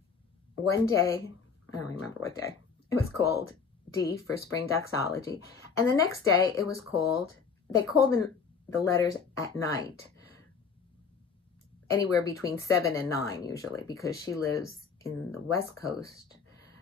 one day, I don't remember what day, it was called D for Spring Doxology. And the next day it was called, they called the, the letters at night, anywhere between seven and nine usually, because she lives in the West Coast.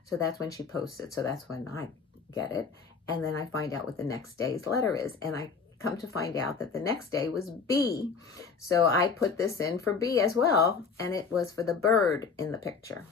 So that's when she posts it. So that's when I get it. And then I find out what the next day's letter is. And I come to find out that the next day was B. So I put this in for B as well, and it was for the bird in the picture.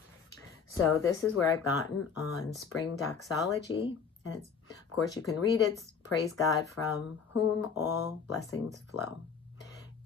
So this is where I've gotten on Spring Doxology. And it's, of course, you can read it, Praise God from whom all blessings flow.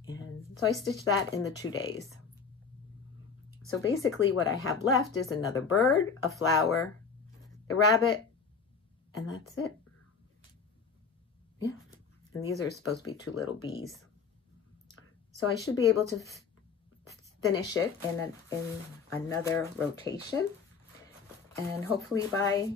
And so I stitched that in the two days. So basically what I have left is another bird, a flower, a rabbit, and that's it. And these are supposed to be two little bees. So I should be able to finish it in, a, in another rotation. And hopefully by,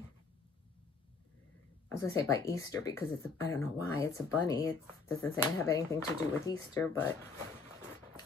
I was gonna say by Easter because it's, I don't know why, it's a bunny. It doesn't say I have anything to do with Easter, but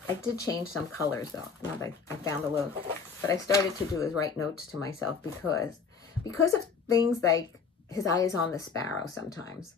I did change some colors though. Now that I found a little, but I started to do is write notes to myself because, because of things like his eye is on the sparrow sometimes.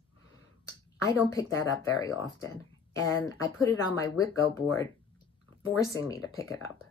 I don't pick that up very often. And I put it on my WIPGO board, forcing me to pick it up.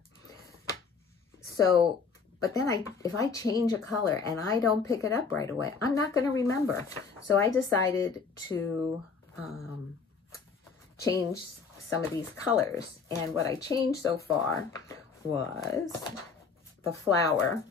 So, but then I, if I change a color and I don't pick it up right away, I'm not going to remember. So I decided to um, change some of these colors. And what I changed so far was the flower.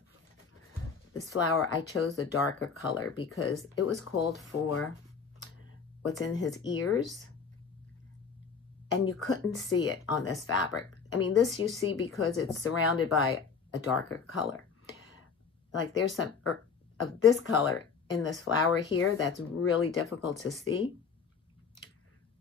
This flower, I chose the darker color because it was called for what's in his ears and you couldn't see it on this fabric. I mean, this you see because it's surrounded by a darker color. Like there's some er, of this color in this flower here that's really difficult to see.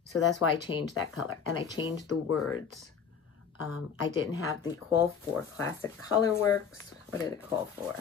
So that's why I changed that color. And I changed the words. Um, I didn't have the call for Classic Colorworks. What did it call for?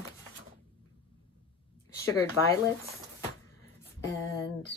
Sugared Violets. And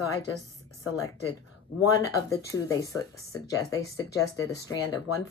so I just selected one of the two they su suggest. They suggested a strand of one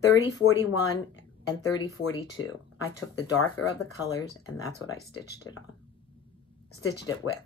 3041 and 3042. I took the darker of the colors and that's what I stitched it on. Stitched it with.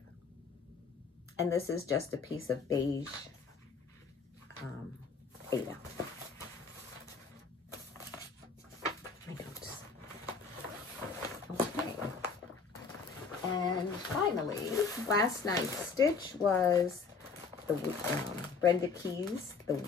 And this is just a piece of beige um, Aida. My notes. Okay. And finally, last night's stitch was the um, Brenda Keyes, the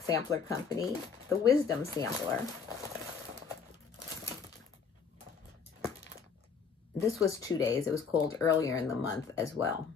sampler company, the Wisdom sampler. This was two days. It was cold earlier in the month as well.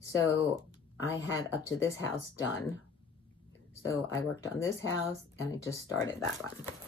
So I had up to this house done. So I worked on this house and I just started that one.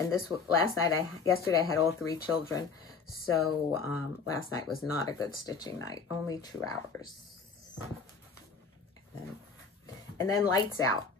And this last night, I yesterday I had all three children. So um, last night was not a good stitching night, only two hours. And then, and then lights out.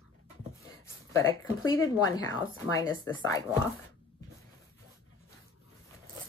But I completed one house minus the sidewalk.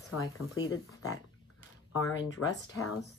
So I completed that orange rust house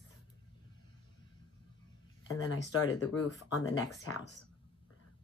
and then I started the roof on the next house,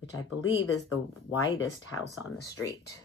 which I believe is the widest house on the street.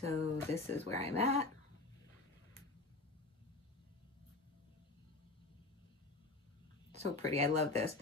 So this is where I'm at. So pretty, I love this.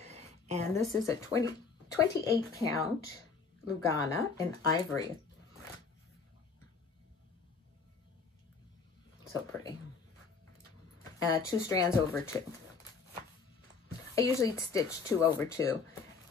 And this is a 20, 28 count Lugana in ivory. So pretty. Uh, two strands over two. I usually stitch two over two,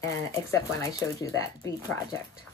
uh, except when I showed you that bead project.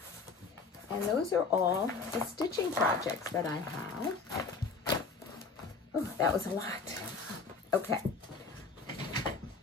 And those are all the stitching projects that I have. Oh, that was a lot. Okay.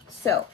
So,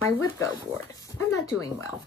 my whip board. I'm not doing well.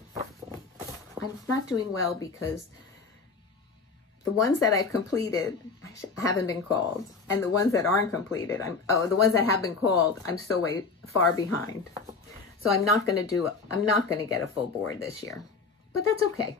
I'm not doing well because the ones that I've completed haven't been called. And the ones that aren't completed, I'm, oh, the ones that have been called, I'm still way far behind. So I'm not going to do, I'm not going to get a full board this year. But that's okay.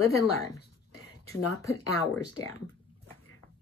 Live and learn. Do not put hours down.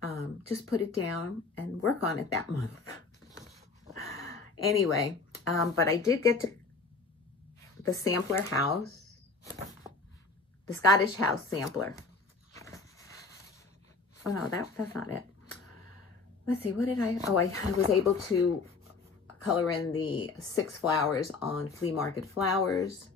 Um, just put it down and work on it that month. anyway, um, but I did get to the sampler house, the Scottish house sampler. Oh no, that, that's not it. Let's see, what did I, oh, I, I was able to color in the six flowers on Flea Market Flowers.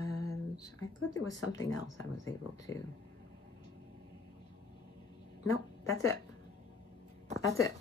And I thought there was something else I was able to. Nope, that's it. That's it.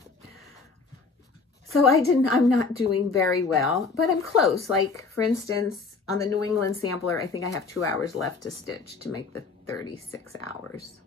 So I didn't, I'm not doing very well, but I'm close. Like for instance, on the New England sampler, I think I have two hours left to stitch to make the 36 hours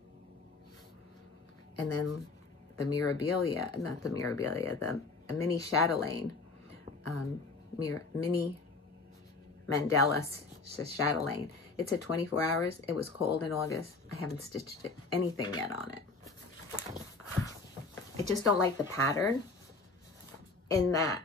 and then the Mirabilia, not the Mirabilia, the mini Chatelaine, um, Mir mini Mandala Chatelaine. It's at 24 hours. It was cold in August. I haven't stitched it, anything yet on it. I just don't like the pattern in that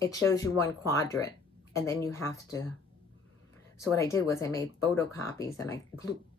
it shows you one quadrant and then you have to. So what I did was I made photocopies and I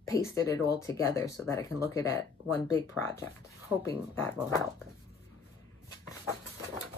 pasted it all together so that I can look at it one big project hoping that will help.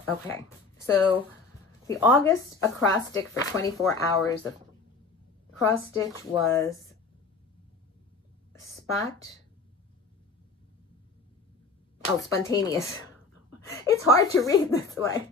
Okay, so the August acrostic for 24 hours of cross stitch was spot, oh, spontaneous. It's hard to read this way.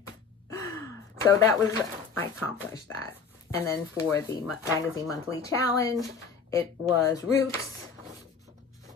So that was, I accomplished that. And then for the magazine monthly challenge, it was roots.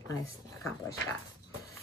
I accomplished that.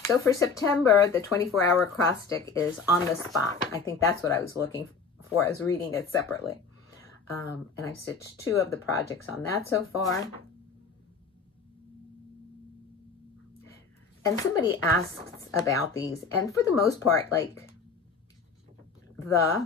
So for September, the 24-hour acrostic is on the spot. I think that's what I was looking for. I was reading it separately. Um, and I've stitched two of the projects on that so far. And somebody asks about these, and for the most part, like the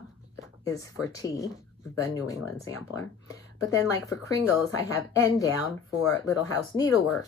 is for T, the New England sampler. But then like for Kringles, I have N down for Little House Needleworks.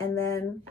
And then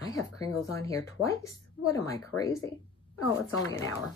I have Kringles on here twice. What am I crazy? Oh, it's only an hour.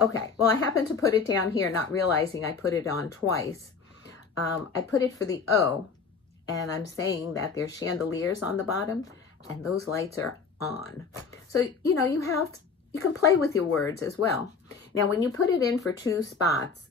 Okay, well, I happen to put it down here, not realizing I put it on twice. Um, I put it for the O, and I'm saying that there's chandeliers on the bottom, and those lights are on. So, you know, you have, you can play with your words as well. Now, when you put it in for two spots,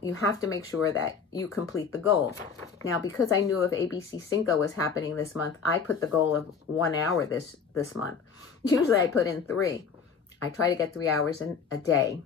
you have to make sure that you complete the goal. Now, because I knew of ABC Cinco was happening this month, I put the goal of one hour this, this month. Usually I put in three. I try to get three hours in a day.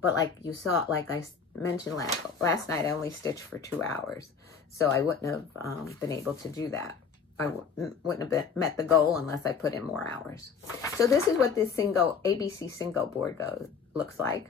But like you saw, like I mentioned last, last night, I only stitched for two hours. So I wouldn't have um, been able to do that. I wouldn't have been, met the goal unless I put in more hours. So this is what this single ABC single board goes, looks like.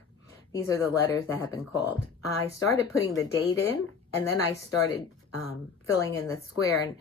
These are the letters that have been called. I started putting the date in and then I started um, filling in the square and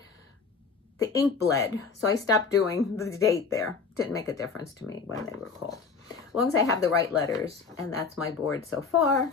the ink bled. So I stopped doing the date there. Didn't make a difference to me when they were called. As long as I have the right letters and that's my board so far.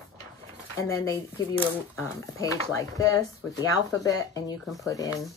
And then they give you a, um, a page like this with the alphabet and you can put in,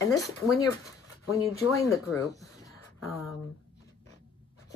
and this, when you're, when you join the group, um,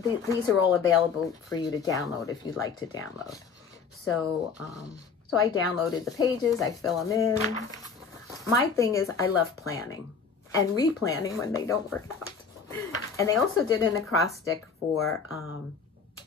th these are all available for you to download if you'd like to download. So, um, so I downloaded the pages, I fill them in. My thing is I love planning and replanning when they don't work out. And they also did an acrostic for um,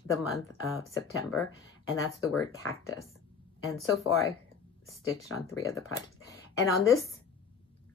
the month of September, and that's the word cactus. And so far I've stitched on three of the projects. And on this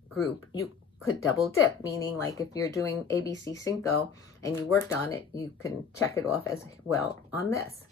group, you could double dip, meaning like if you're doing ABC Cinco and you worked on it, you can check it off as well on this.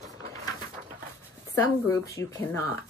Some groups you cannot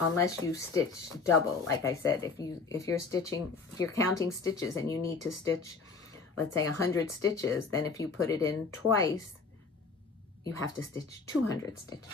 unless you stitch double. Like I said, if you if you're stitching, if you're counting stitches and you need to stitch, let's say 100 stitches, then if you put it in twice, you have to stitch 200 stitches.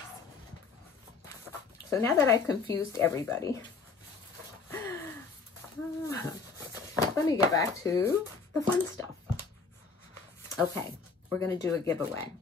So now that I've confused everybody, let me get back to the fun stuff. Okay, we're to do a giveaway.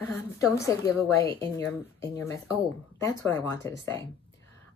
Um, don't say giveaway in your in your mess. Oh, that's what I wanted to say.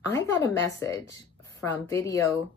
I got a message from video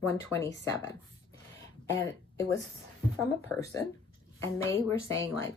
127, and it was from a person, and they were saying like,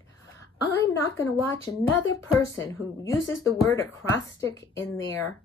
I'm not going to watch another person who uses the word acrostic in their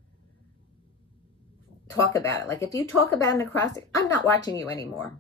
talk about it. Like if you talk about an acrostic, I'm not watching you anymore.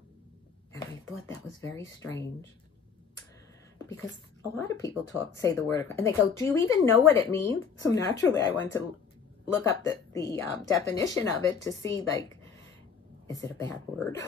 And I thought that was very strange because a lot of people talk, say the word, and they go, do you even know what it means? So naturally I went to look up the, the um, definition of it to see like, is it a bad word?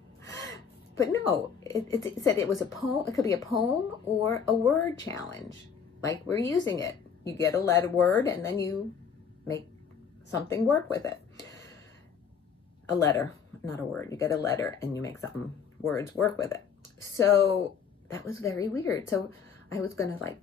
but no, it, it, it said it was a poem. It could be a poem or a word challenge. Like we're using it. You get a letter word and then you make something work with it. A letter not a word. You get a letter and you make something, words work with it. So that was very weird. So I was going to like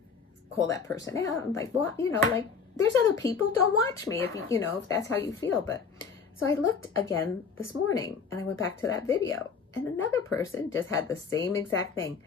call that person out. I'm like, well, you know, like there's other people. Don't watch me if you, you know, if that's how you feel. But so I looked again this morning and I went back to that video and another person just had the same exact thing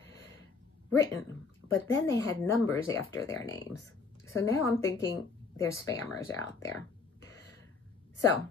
written, but then they had numbers after their names. So now I'm thinking there's spammers out there. So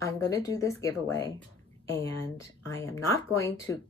I'm going to do this giveaway and I am not going to,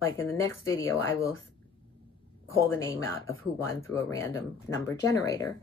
like in the next video, I will call the name out of who won through a random number generator.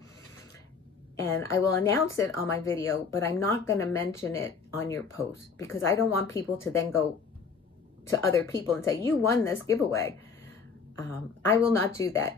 And I will announce it on my video, but I'm not going to mention it on your post because I don't want people to then go to other people and say, you won this giveaway. Um, I will not do that.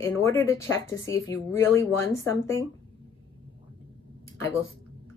In order to check to see if you really won something, I will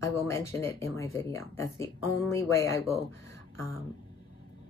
I will mention it in my video. That's the only way I will um,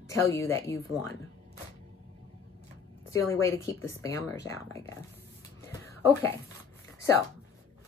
tell you that you've won. It's the only way to keep the spammers out, I guess. Okay, so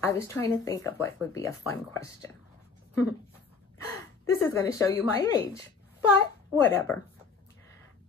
I was trying to think of what would be a fun question. this is going to show you my age. but whatever.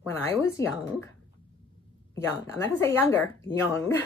When I was young, young, I'm not gonna say younger, young,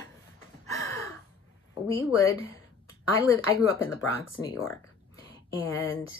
we would, I lived, I grew up in the Bronx, New York. And,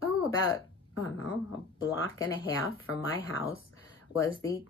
oh, about, I don't know, a block and a half from my house was the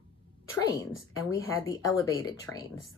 trains. And we had the elevated trains.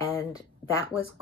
And that was,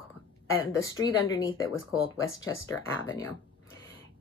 and the street underneath it was called Westchester Avenue.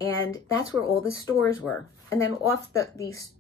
And that's where all the stores were. And then off the these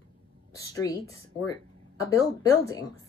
streets were a build buildings,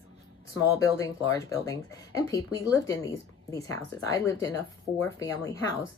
small buildings, large buildings, and people we lived in these these houses. I lived in a four family house,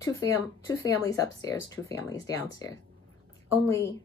two fam two families upstairs, two families downstairs. Only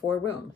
four rooms,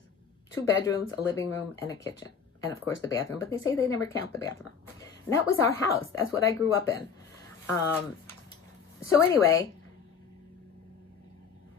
two bedrooms, a living room, and a kitchen, and of course the bathroom. But they say they never count the bathroom. And that was our house. That's what I grew up in. Um, so anyway,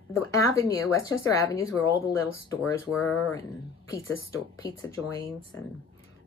the avenue, Westchester Avenue is where all the little stores were and pizza store, pizza joints and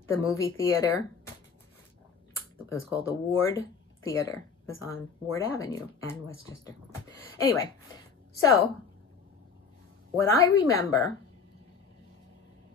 the movie theater. It was called the Ward Theater. It was on Ward Avenue and Westchester. Anyway, so what I remember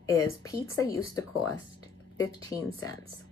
is pizza used to cost 15 cents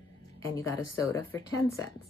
and you got a soda for 10 cents.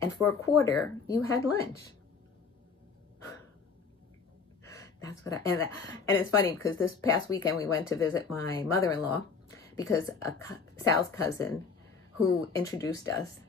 And for a quarter, you had lunch. That's what I, and, and it's funny because this past weekend we went to visit my mother-in-law because a, Sal's cousin who introduced us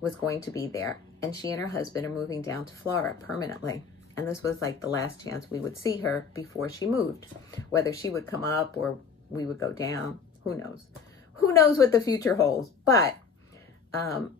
was going to be there. And she and her husband are moving down to Florida permanently. And this was like the last chance we would see her before she moved. Whether she would come up or we would go down, who knows? Who knows what the future holds? But um,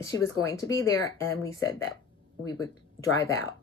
she was going to be there and we said that we would drive out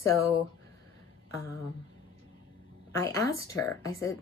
so um, I asked her, I said,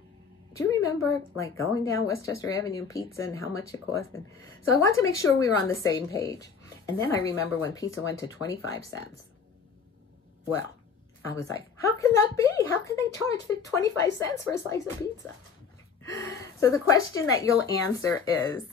do you remember like going down Westchester Avenue pizza and how much it cost? And so I want to make sure we were on the same page. And then I remember when pizza went to 25 cents. Well, I was like, how can that be? How can they charge for 25 cents for a slice of pizza? So the question that you'll answer is,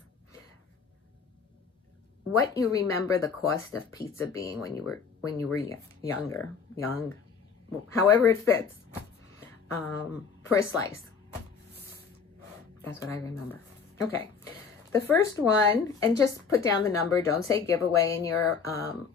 what you remember the cost of pizza being when you were when you were younger, young, however it fits, um, for a slice. That's what I remember. Okay. The first one, and just put down the number. Don't say giveaway in your um,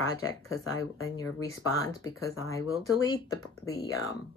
project because I and your response because I will delete the the um,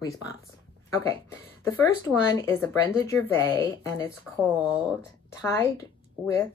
response. Okay. The first one is a Brenda Gervais, and it's called Tied with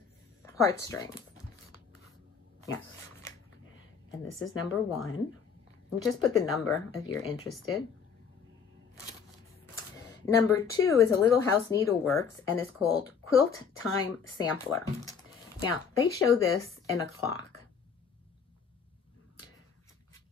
Heartstrings. Yes. And this is number one. And just put the number if you're interested. Number two is a Little House Needleworks, and it's called Quilt Time Sampler. Now, they show this in a clock.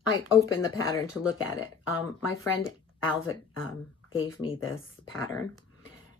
I opened the pattern to look at it. Um, my friend Alva um, gave me this pattern,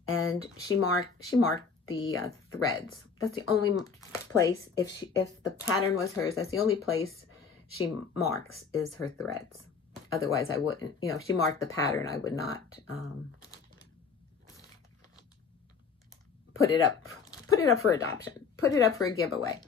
and she marked she marked the uh, threads. That's the only place, if she, if the pattern was hers, that's the only place she marks is her threads. Otherwise, I wouldn't, you know, if she marked the pattern, I would not um, put it up, put it up for adoption, put it up for a giveaway.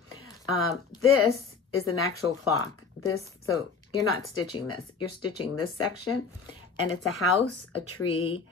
Um, this is an actual clock. This, so you're not stitching this, you're stitching this section and it's a house, a tree,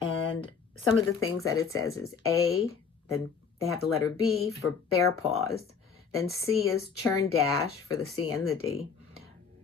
and some of the things that it says is A, then they have the letter B for bear paws. Then C is churn dash for the C and the D.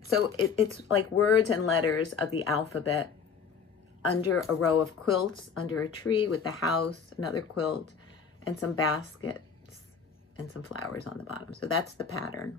So it, it's like words and letters of the alphabet under a row of quilts, under a tree with the house, another quilt, and some baskets and some flowers on the bottom. So that's the pattern.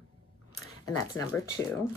And that's number two.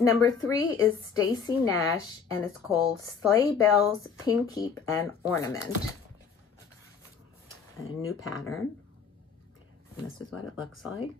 Number three is Stacy Nash, and it's called Sleigh Bells, Pin Keep, and Ornament a new pattern. And this is what it looks like.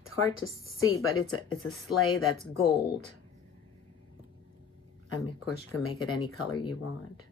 It's hard to see, but it's a, it's a sleigh that's gold. I mean, of course, you can make it any color you want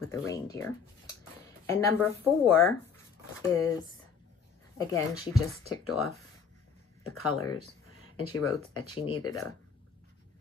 with the reindeer. And number four is, again, she just ticked off the colors and she wrote that she needed a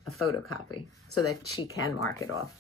a photocopy so that she can mark it off.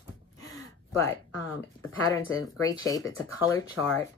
but um, the pattern's in great shape. It's a color chart.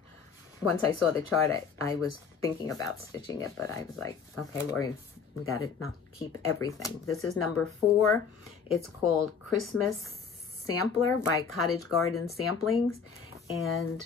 Once I saw the chart, I, I was thinking about stitching it, but I was like, okay, Lori, we got to not keep everything. This is number four. It's called Christmas Sampler by Cottage Garden Samplings. And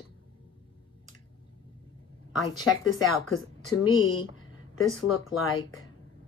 I checked this out because to me, this looked like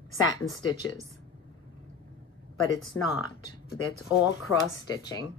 satin stitches, but it's not. It's all cross stitching.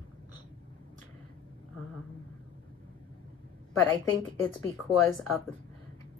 Um, but I think it's because of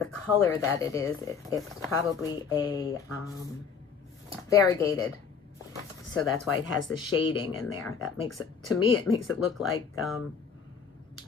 the color that it is. It, it's probably a um, variegated, so that's why it has the shading in there. That makes it, to me, it makes it look like um,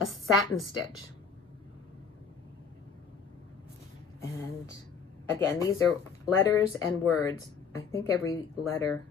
a satin stitch. And again, these are letters and words. I think every letter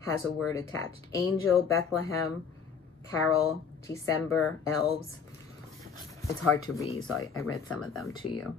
has a word attached. Angel, Bethlehem, Carol, December, elves. It's hard to read, so I, I read some of them to you.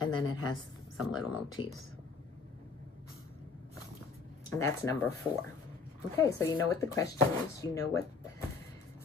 And then it has some little motifs. And that's number four. Okay, so you know what the question is. You know what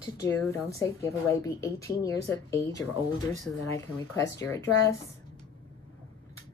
to do. Don't say giveaway. Be 18 years of age or older so that I can request your address.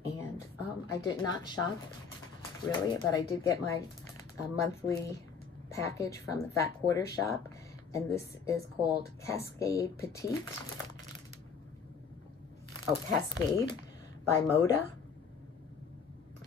And um, I did not shop, really, but I did get my uh, monthly package from the Fat Quarter Shop. And this is called Cascade Petite. Oh, Cascade by Moda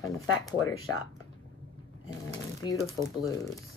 from the Fat Quarter Shop. And beautiful blues.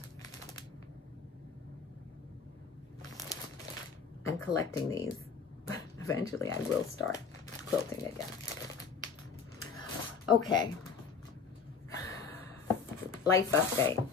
I'm collecting these. Eventually I will start quilting again. Okay. Life update.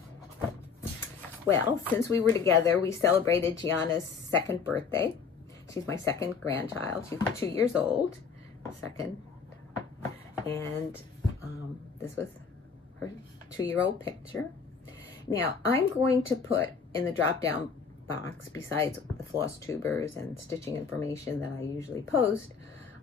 Well, since we were together, we celebrated Gianna's second birthday. She's my second grandchild. She's two years old, second. And um, this was her two-year-old picture. Now, I'm going to put in the drop-down box, besides the floss tubers and stitching information that I usually post,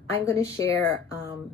I'm going to share um,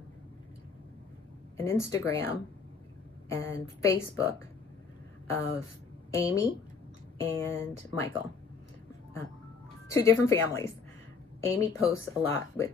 an Instagram and Facebook of Amy and Michael. Uh, two different families. Amy posts a lot with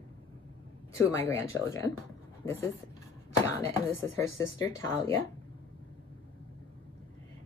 two of my grandchildren. This is Gianna and this is her sister Talia.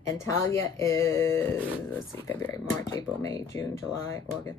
And Talia is, let's see, February, March, April, May, June, July, August.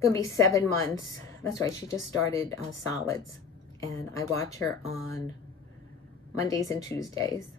Gonna be seven months. That's right, she just started uh, solids. And I watch her on Mondays and Tuesdays.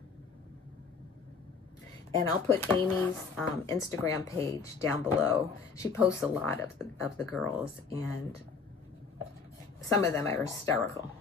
And I'll put Amy's um, Instagram page down below. She posts a lot of the, of the girls and some of them are hysterical.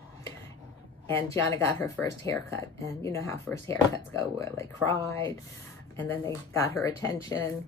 And Gianna got her first haircut. And you know how first haircuts go where they cried and then they got her attention.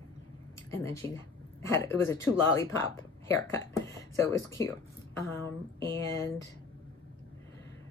And then she had, it was a two lollipop haircut. So it was cute. Um, and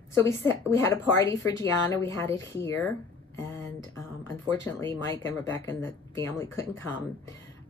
so we set, we had a party for Gianna. We had it here, and um, unfortunately, Mike and Rebecca and the family couldn't come.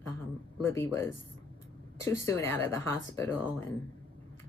Um, Libby was too soon out of the hospital and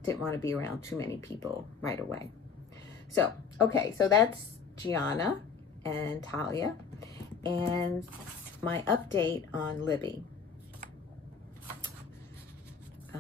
didn't want to be around too many people right away. So, okay, so that's Gianna and Talia, and my update on Libby. Uh,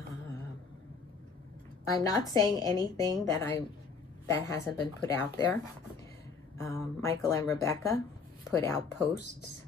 I'm not saying anything that I that hasn't been put out there. Um, Michael and Rebecca put out posts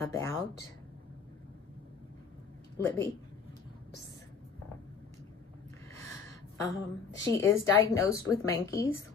about Libby. Um, she is diagnosed with Menkes.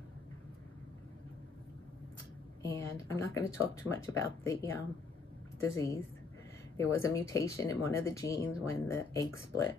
And I'm not going to talk too much about the um, disease. There was a mutation in one of the genes when the egg split.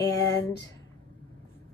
And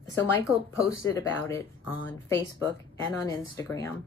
so Michael posted about it on Facebook and on Instagram.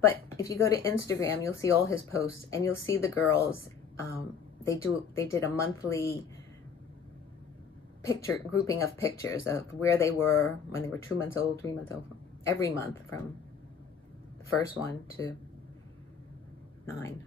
But if you go to Instagram, you'll see all his posts and you'll see the girls. Um, they do. They did a monthly picture grouping of pictures of where they were when they were two months old, three months old, every month from first one to nine.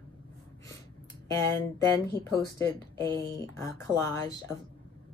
And then he posted a, a collage of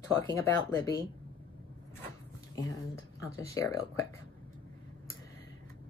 talking about Libby and I'll just share real quick.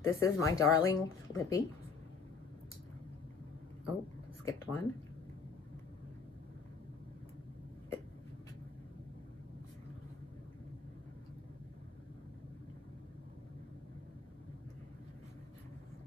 This is my darling Libby. Oh, skipped one.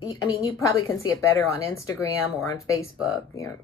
I mean, you probably can see it better on Instagram or on Facebook. You know,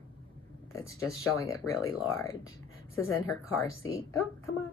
it's just showing it really large. This is in her car seat. Oh, come on.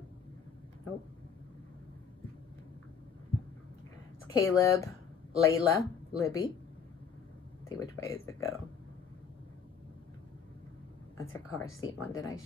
Oh. It's Caleb, Layla, Libby. Let's see which way does it go? That's her car seat one. Did I?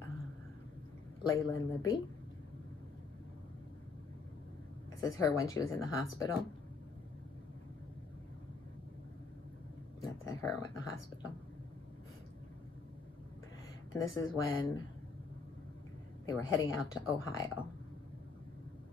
Uh, Layla and Libby. This is her when she was in the hospital. That's her in the hospital. And this is when they were heading out to Ohio.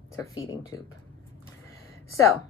It's her feeding tube. So,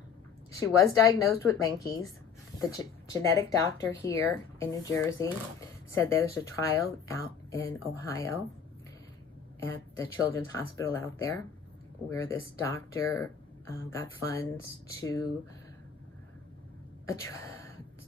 she was diagnosed with Menkes. The ge genetic doctor here in New Jersey said there's a trial out in Ohio at the Children's Hospital out there where this doctor um, got funds to tr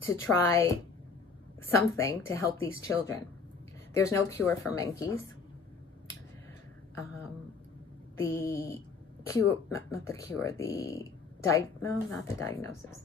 to try something to help these children. There's no cure for Menkes. Um, the cure, not, not the cure, the di no, not the diagnosis.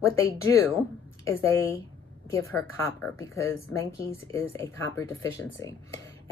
What they do is they give her copper because Menkes is a copper deficiency.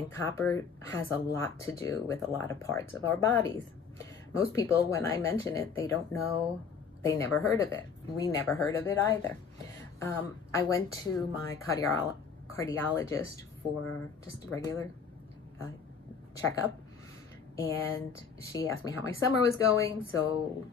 And copper has a lot to do with a lot of parts of our bodies. Most people, when I mention it, they don't know, they never heard of it. We never heard of it either. Um, I went to my cardio cardiologist for just a regular uh, checkup and she asked me how my summer was going. So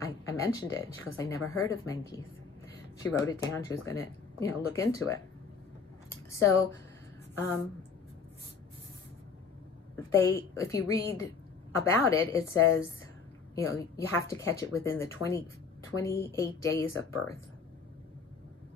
I, I mentioned it. She goes, I never heard of Menkes. She wrote it down. She was going to, you know, look into it. So um, they, if you read about it, it says, you know, you have to catch it within the 20, 28 days of birth.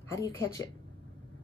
How do you catch it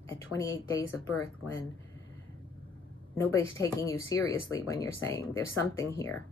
at 28 days of birth when nobody's taking you seriously when you're saying there's something here.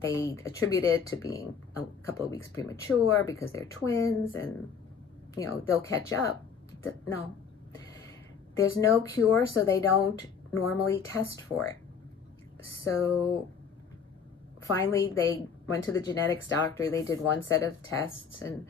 They attribute it to being a couple of weeks premature because they're twins and, you know, they'll catch up. No. There's no cure, so they don't normally test for it. So finally, they went to the genetics doctor. They did one set of tests and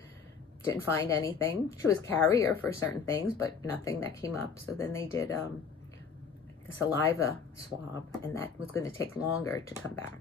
didn't find anything. She was carrier for certain things, but nothing that came up. So then they did um, a saliva swab, and that was going to take longer to come back.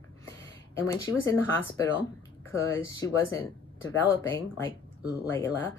And when she was in the hospital, because she wasn't developing like Layla,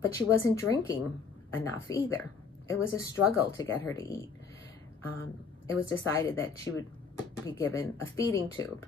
but she wasn't drinking enough either. It was a struggle to get her to eat. Um, it was decided that she would be given a feeding tube.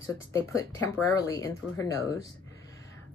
So they put temporarily in through her nose,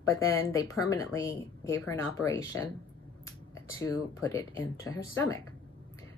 but then they permanently gave her an operation to put it into her stomach.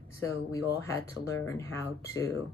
So we all had to learn how to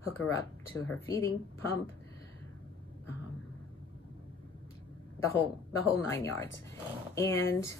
hook her up to her feeding pump, um, the whole the whole nine yards. And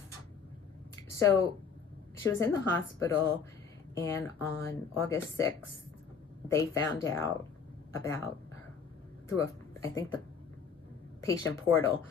so she was in the hospital, and on August 6th, they found out about through a I think the patient portal,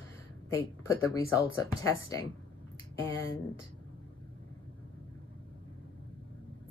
they put the results of testing, and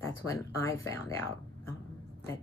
that's when I found out um, that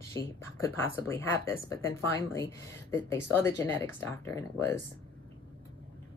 she could possibly have this. But then finally, they saw the genetics doctor and it was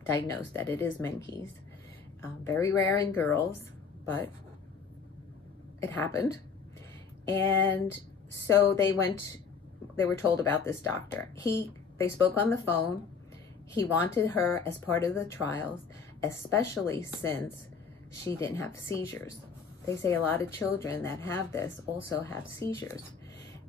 diagnosed that it is Menkes. Um, very rare in girls, but it happened. And so they went, they were told about this doctor. He, they spoke on the phone. He wanted her as part of the trials, especially since she didn't have seizures. They say a lot of children that have this also have seizures.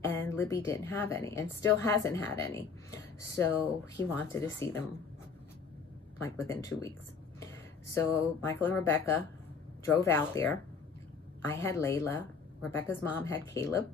And Libby didn't have any and still hasn't had any. So he wanted to see them like within two weeks. So Michael and Rebecca drove out there. I had Layla. Rebecca's mom had Caleb.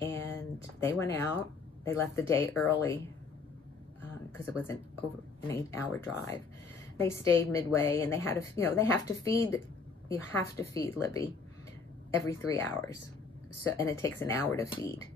And they went out. They left the day early because uh, it was an over an eight hour drive. They stayed midway and they had a you know, they have to feed you have to feed Libby every three hours. So, and it takes an hour to feed.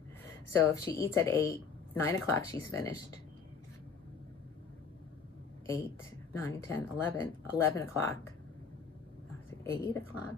So if she eats at eight, nine o'clock, she's finished. Eight, nine, 10, 11, 11 o'clock, eight o'clock,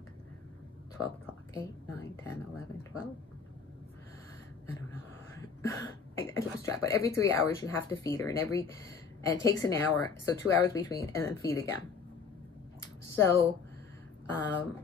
12 o'clock, 8, 9, 10, 11, 12. I don't know. I, I lost track, but every three hours you have to feed her, and every and it takes an hour, so two hours between, and then feed again. So, um,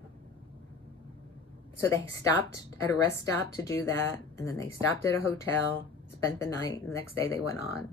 so they stopped at a rest stop to do that, and then they stopped at a hotel, spent the night, the next day they went on,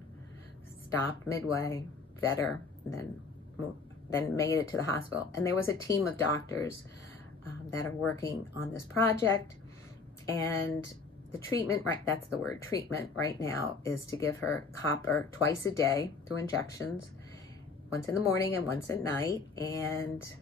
stopped midway, fed her, and then then made it to the hospital. And there was a team of doctors um, that are working on this project, and the treatment, right, that's the word, treatment right now is to give her copper twice a day through injections, once in the morning and once at night, and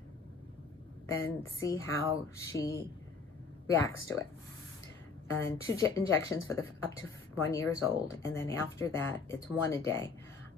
then see how she reacts to it. And two injections for the up to one years old, and then after that, it's one a day.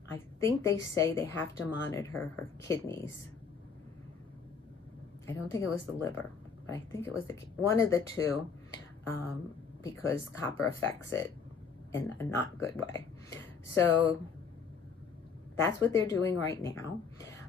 I think they say they have to monitor her kidneys. I don't think it was the liver, but I think it was the one of the two. Um, because copper affects it in a not good way. So that's what they're doing right now.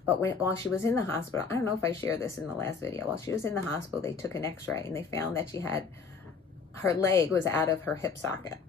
But when, while she was in the hospital, I don't know if I shared this in the last video. While she was in the hospital, they took an x-ray and they found that she had, her leg was out of her hip socket,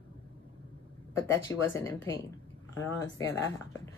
but that she wasn't in pain. I don't understand that happened.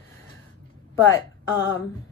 But, um,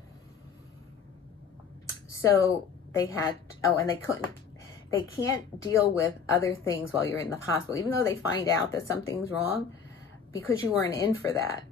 so they had, oh, and they couldn't, they can't deal with other things while you're in the hospital, even though they find out that something's wrong, because you weren't in for that.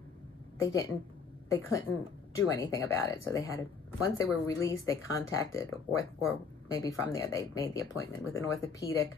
They didn't, they couldn't do anything about it. So they had once they were released, they contacted, or, or maybe from there, they made the appointment with an orthopedic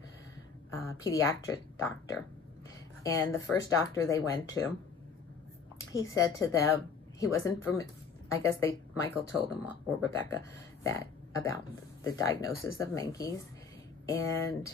uh, pediatric doctor. And the first doctor they went to, he said to them, he wasn't from, I guess they, Michael told him, or Rebecca, that about the diagnosis of Menkes and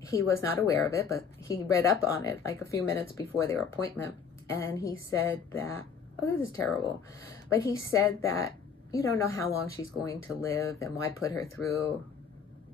he was not aware of it, but he read up on it like a few minutes before their appointment. And he said that, oh, this is terrible. But he said that you don't know how long she's going to live and why put her through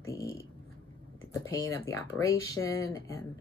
the the pain of the operation and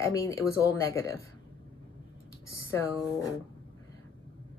I mean it was all negative. So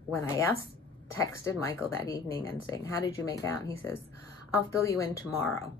when I asked texted Michael that evening and saying, How did you make out? And he says, I'll fill you in tomorrow.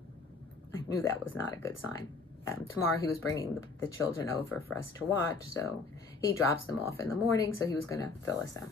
I knew that was not a good sign. Um, tomorrow he was bringing the, the, children over for us to watch, so he drops them off in the morning, so he was going to fill us in.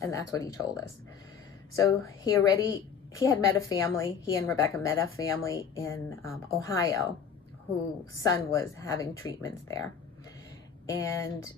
And that's what he told us. So he already, he had met a family, he and Rebecca met a family in um, Ohio whose son was having treatments there. And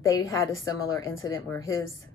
they had a similar incident where his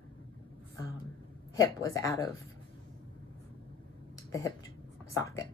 um, hip was out of the hip socket.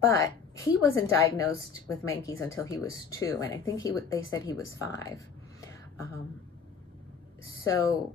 But he wasn't diagnosed with Menkes until he was two, and I think he they said he was five. Um, so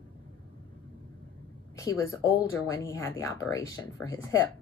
he was older when he had the operation for his hip.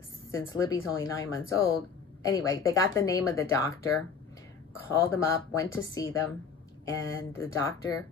Since Libby's only nine months old, anyway, they got the name of the doctor, called them up, went to see them, and the doctor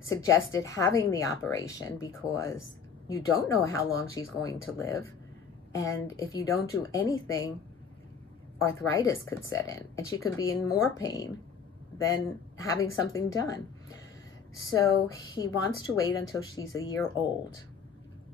suggested having the operation because you don't know how long she's going to live. And if you don't do anything, arthritis could set in and she could be in more pain than having something done. So he wants to wait until she's a year old.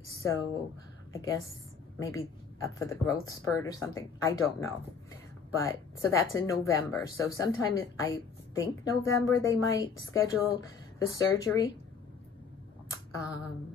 So I guess maybe up for the growth spurt or something. I don't know. But so that's in November. So sometime I think November they might schedule the surgery. Um,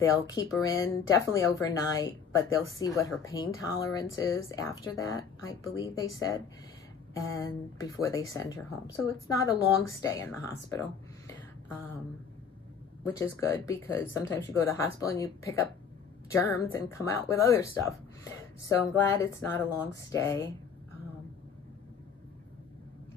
They'll keep her in definitely overnight, but they'll see what her pain tolerance is after that, I believe they said, and before they send her home. So it's not a long stay in the hospital, um, which is good because sometimes you go to the hospital and you pick up germs and come out with other stuff. So I'm glad it's not a long stay.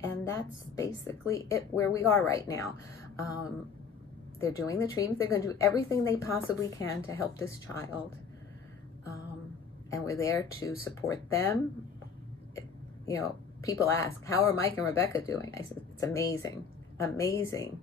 And that's basically it where we are right now. Um, they're doing the treatment. They're going to do everything they possibly can to help this child. Um, and we're there to support them. You know, people ask, how are Mike and Rebecca doing? I said, it's amazing, amazing.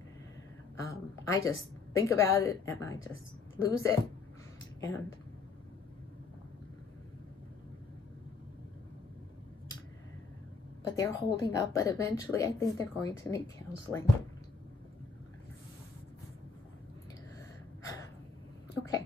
Um, I just think about it and I just lose it. And but they're holding up, but eventually I think they're going to need counseling. Okay.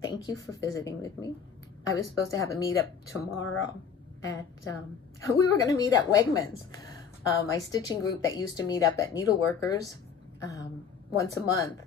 Thank you for visiting with me. I was supposed to have a meetup tomorrow at, um, we were going to meet at Wegmans. Uh, my stitching group that used to meet up at Needleworkers um, once a month.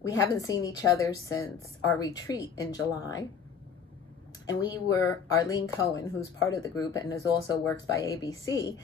We haven't seen each other since our retreat in July. And we were, Arlene Cohen, who's part of the group and is also works by ABC,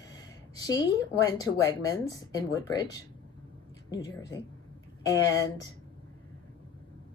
she went to Wegmans in Woodbridge, New Jersey, and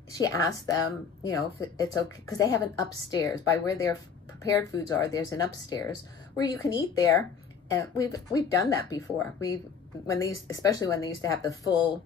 she asked them, you know, if it's okay, because they have an upstairs by where their prepared foods are. There's an upstairs where you can eat there, and we've we've done that before. We've when they used, especially when they used to have the full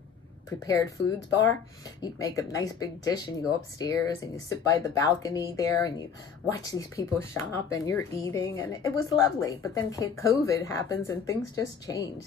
prepared foods bar. You make a nice big dish and you go upstairs and you sit by the balcony there and you watch these people shop and you're eating and it was lovely. But then COVID happens and things just change.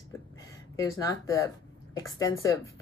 There's not the extensive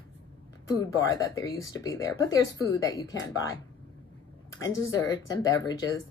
food bar that there used to be there, but there's food that you can buy and desserts and beverages.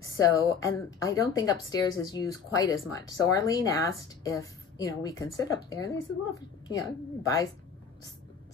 So, and I don't think upstairs is used quite as much. So Arlene asked if, you know, we can sit up there and they said, well, you know, buy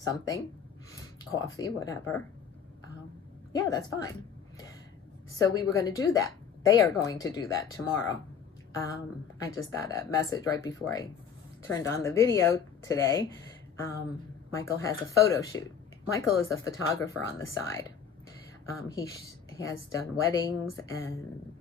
something, coffee, whatever, um, yeah, that's fine. So we were going to do that. They are going to do that tomorrow. Um, I just got a message right before I turned on the video today. Um, Michael has a photo shoot. Michael is a photographer on the side. Um, he, has done weddings and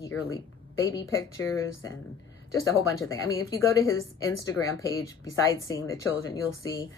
yearly baby pictures and just a whole bunch of things. I mean, if you go to his Instagram page, besides seeing the children, you'll see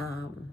um,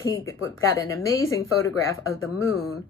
he got an amazing photograph of the moon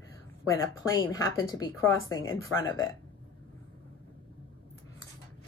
when a plane happened to be crossing in front of it.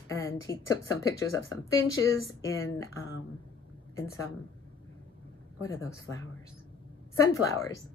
And he took some pictures of some finches in um, in some what are those flowers? Sunflowers.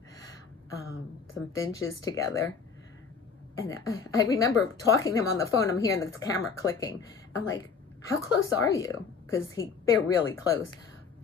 Um, some finches together. And I, I remember talking to him on the phone. I'm hearing the camera clicking. I'm like, how close are you? Because he they're really close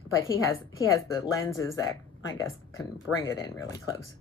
but he has he has the lenses that I guess can bring it in really close.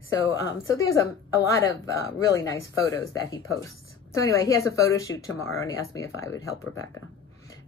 So um, so there's a, a lot of uh, really nice photos that he posts. So anyway, he has a photo shoot tomorrow and he asked me if I would help Rebecca.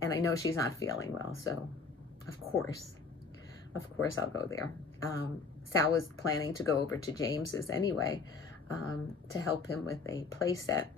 And I know she's not feeling well, so of course, of course I'll go there. Um, Sal was planning to go over to James's anyway um, to help him with a play set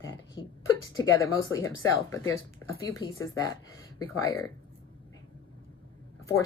that he put together mostly himself, but there's a few pieces that require four,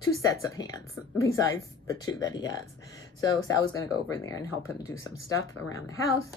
two sets of hands besides the two that he has. So Sal was going to go over there and help him do some stuff around the house.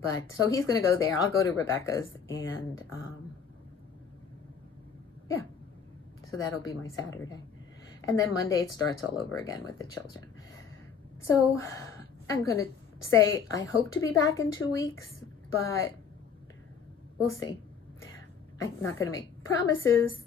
But so he's going to go there. I'll go to Rebecca's and um, yeah. So that'll be my Saturday. And then Monday it starts all over again with the children. So I'm going to say I hope to be back in two weeks, but we'll see. I'm not going to make promises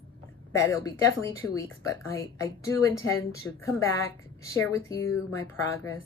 that it'll be definitely two weeks, but I, I do intend to come back, share with you my progress.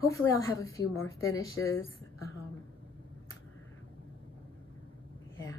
Hopefully I'll have a few more finishes. Um, yeah.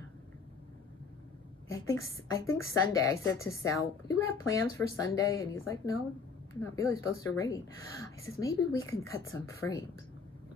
I think I think Sunday, I said to Sal, you have plans for Sunday? And he's like, no, not really supposed to rain. I says, maybe we can cut some frames.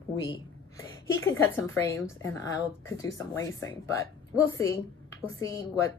We. He can cut some frames and I'll could do some lacing, but we'll see. We'll see what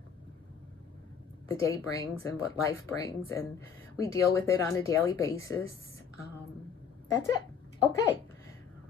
the day brings and what life brings, and we deal with it on a daily basis. Um, that's it. Okay.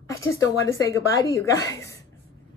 I just don't want to say goodbye to you guys.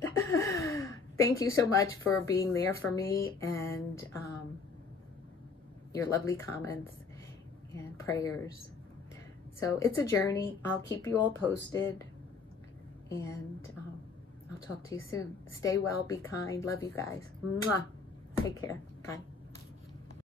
Thank you so much for being there for me and um, your lovely comments and prayers. So it's a journey. I'll keep you all posted and um, I'll talk to you soon. Stay well, be kind. Love you guys. Mwah. Take care.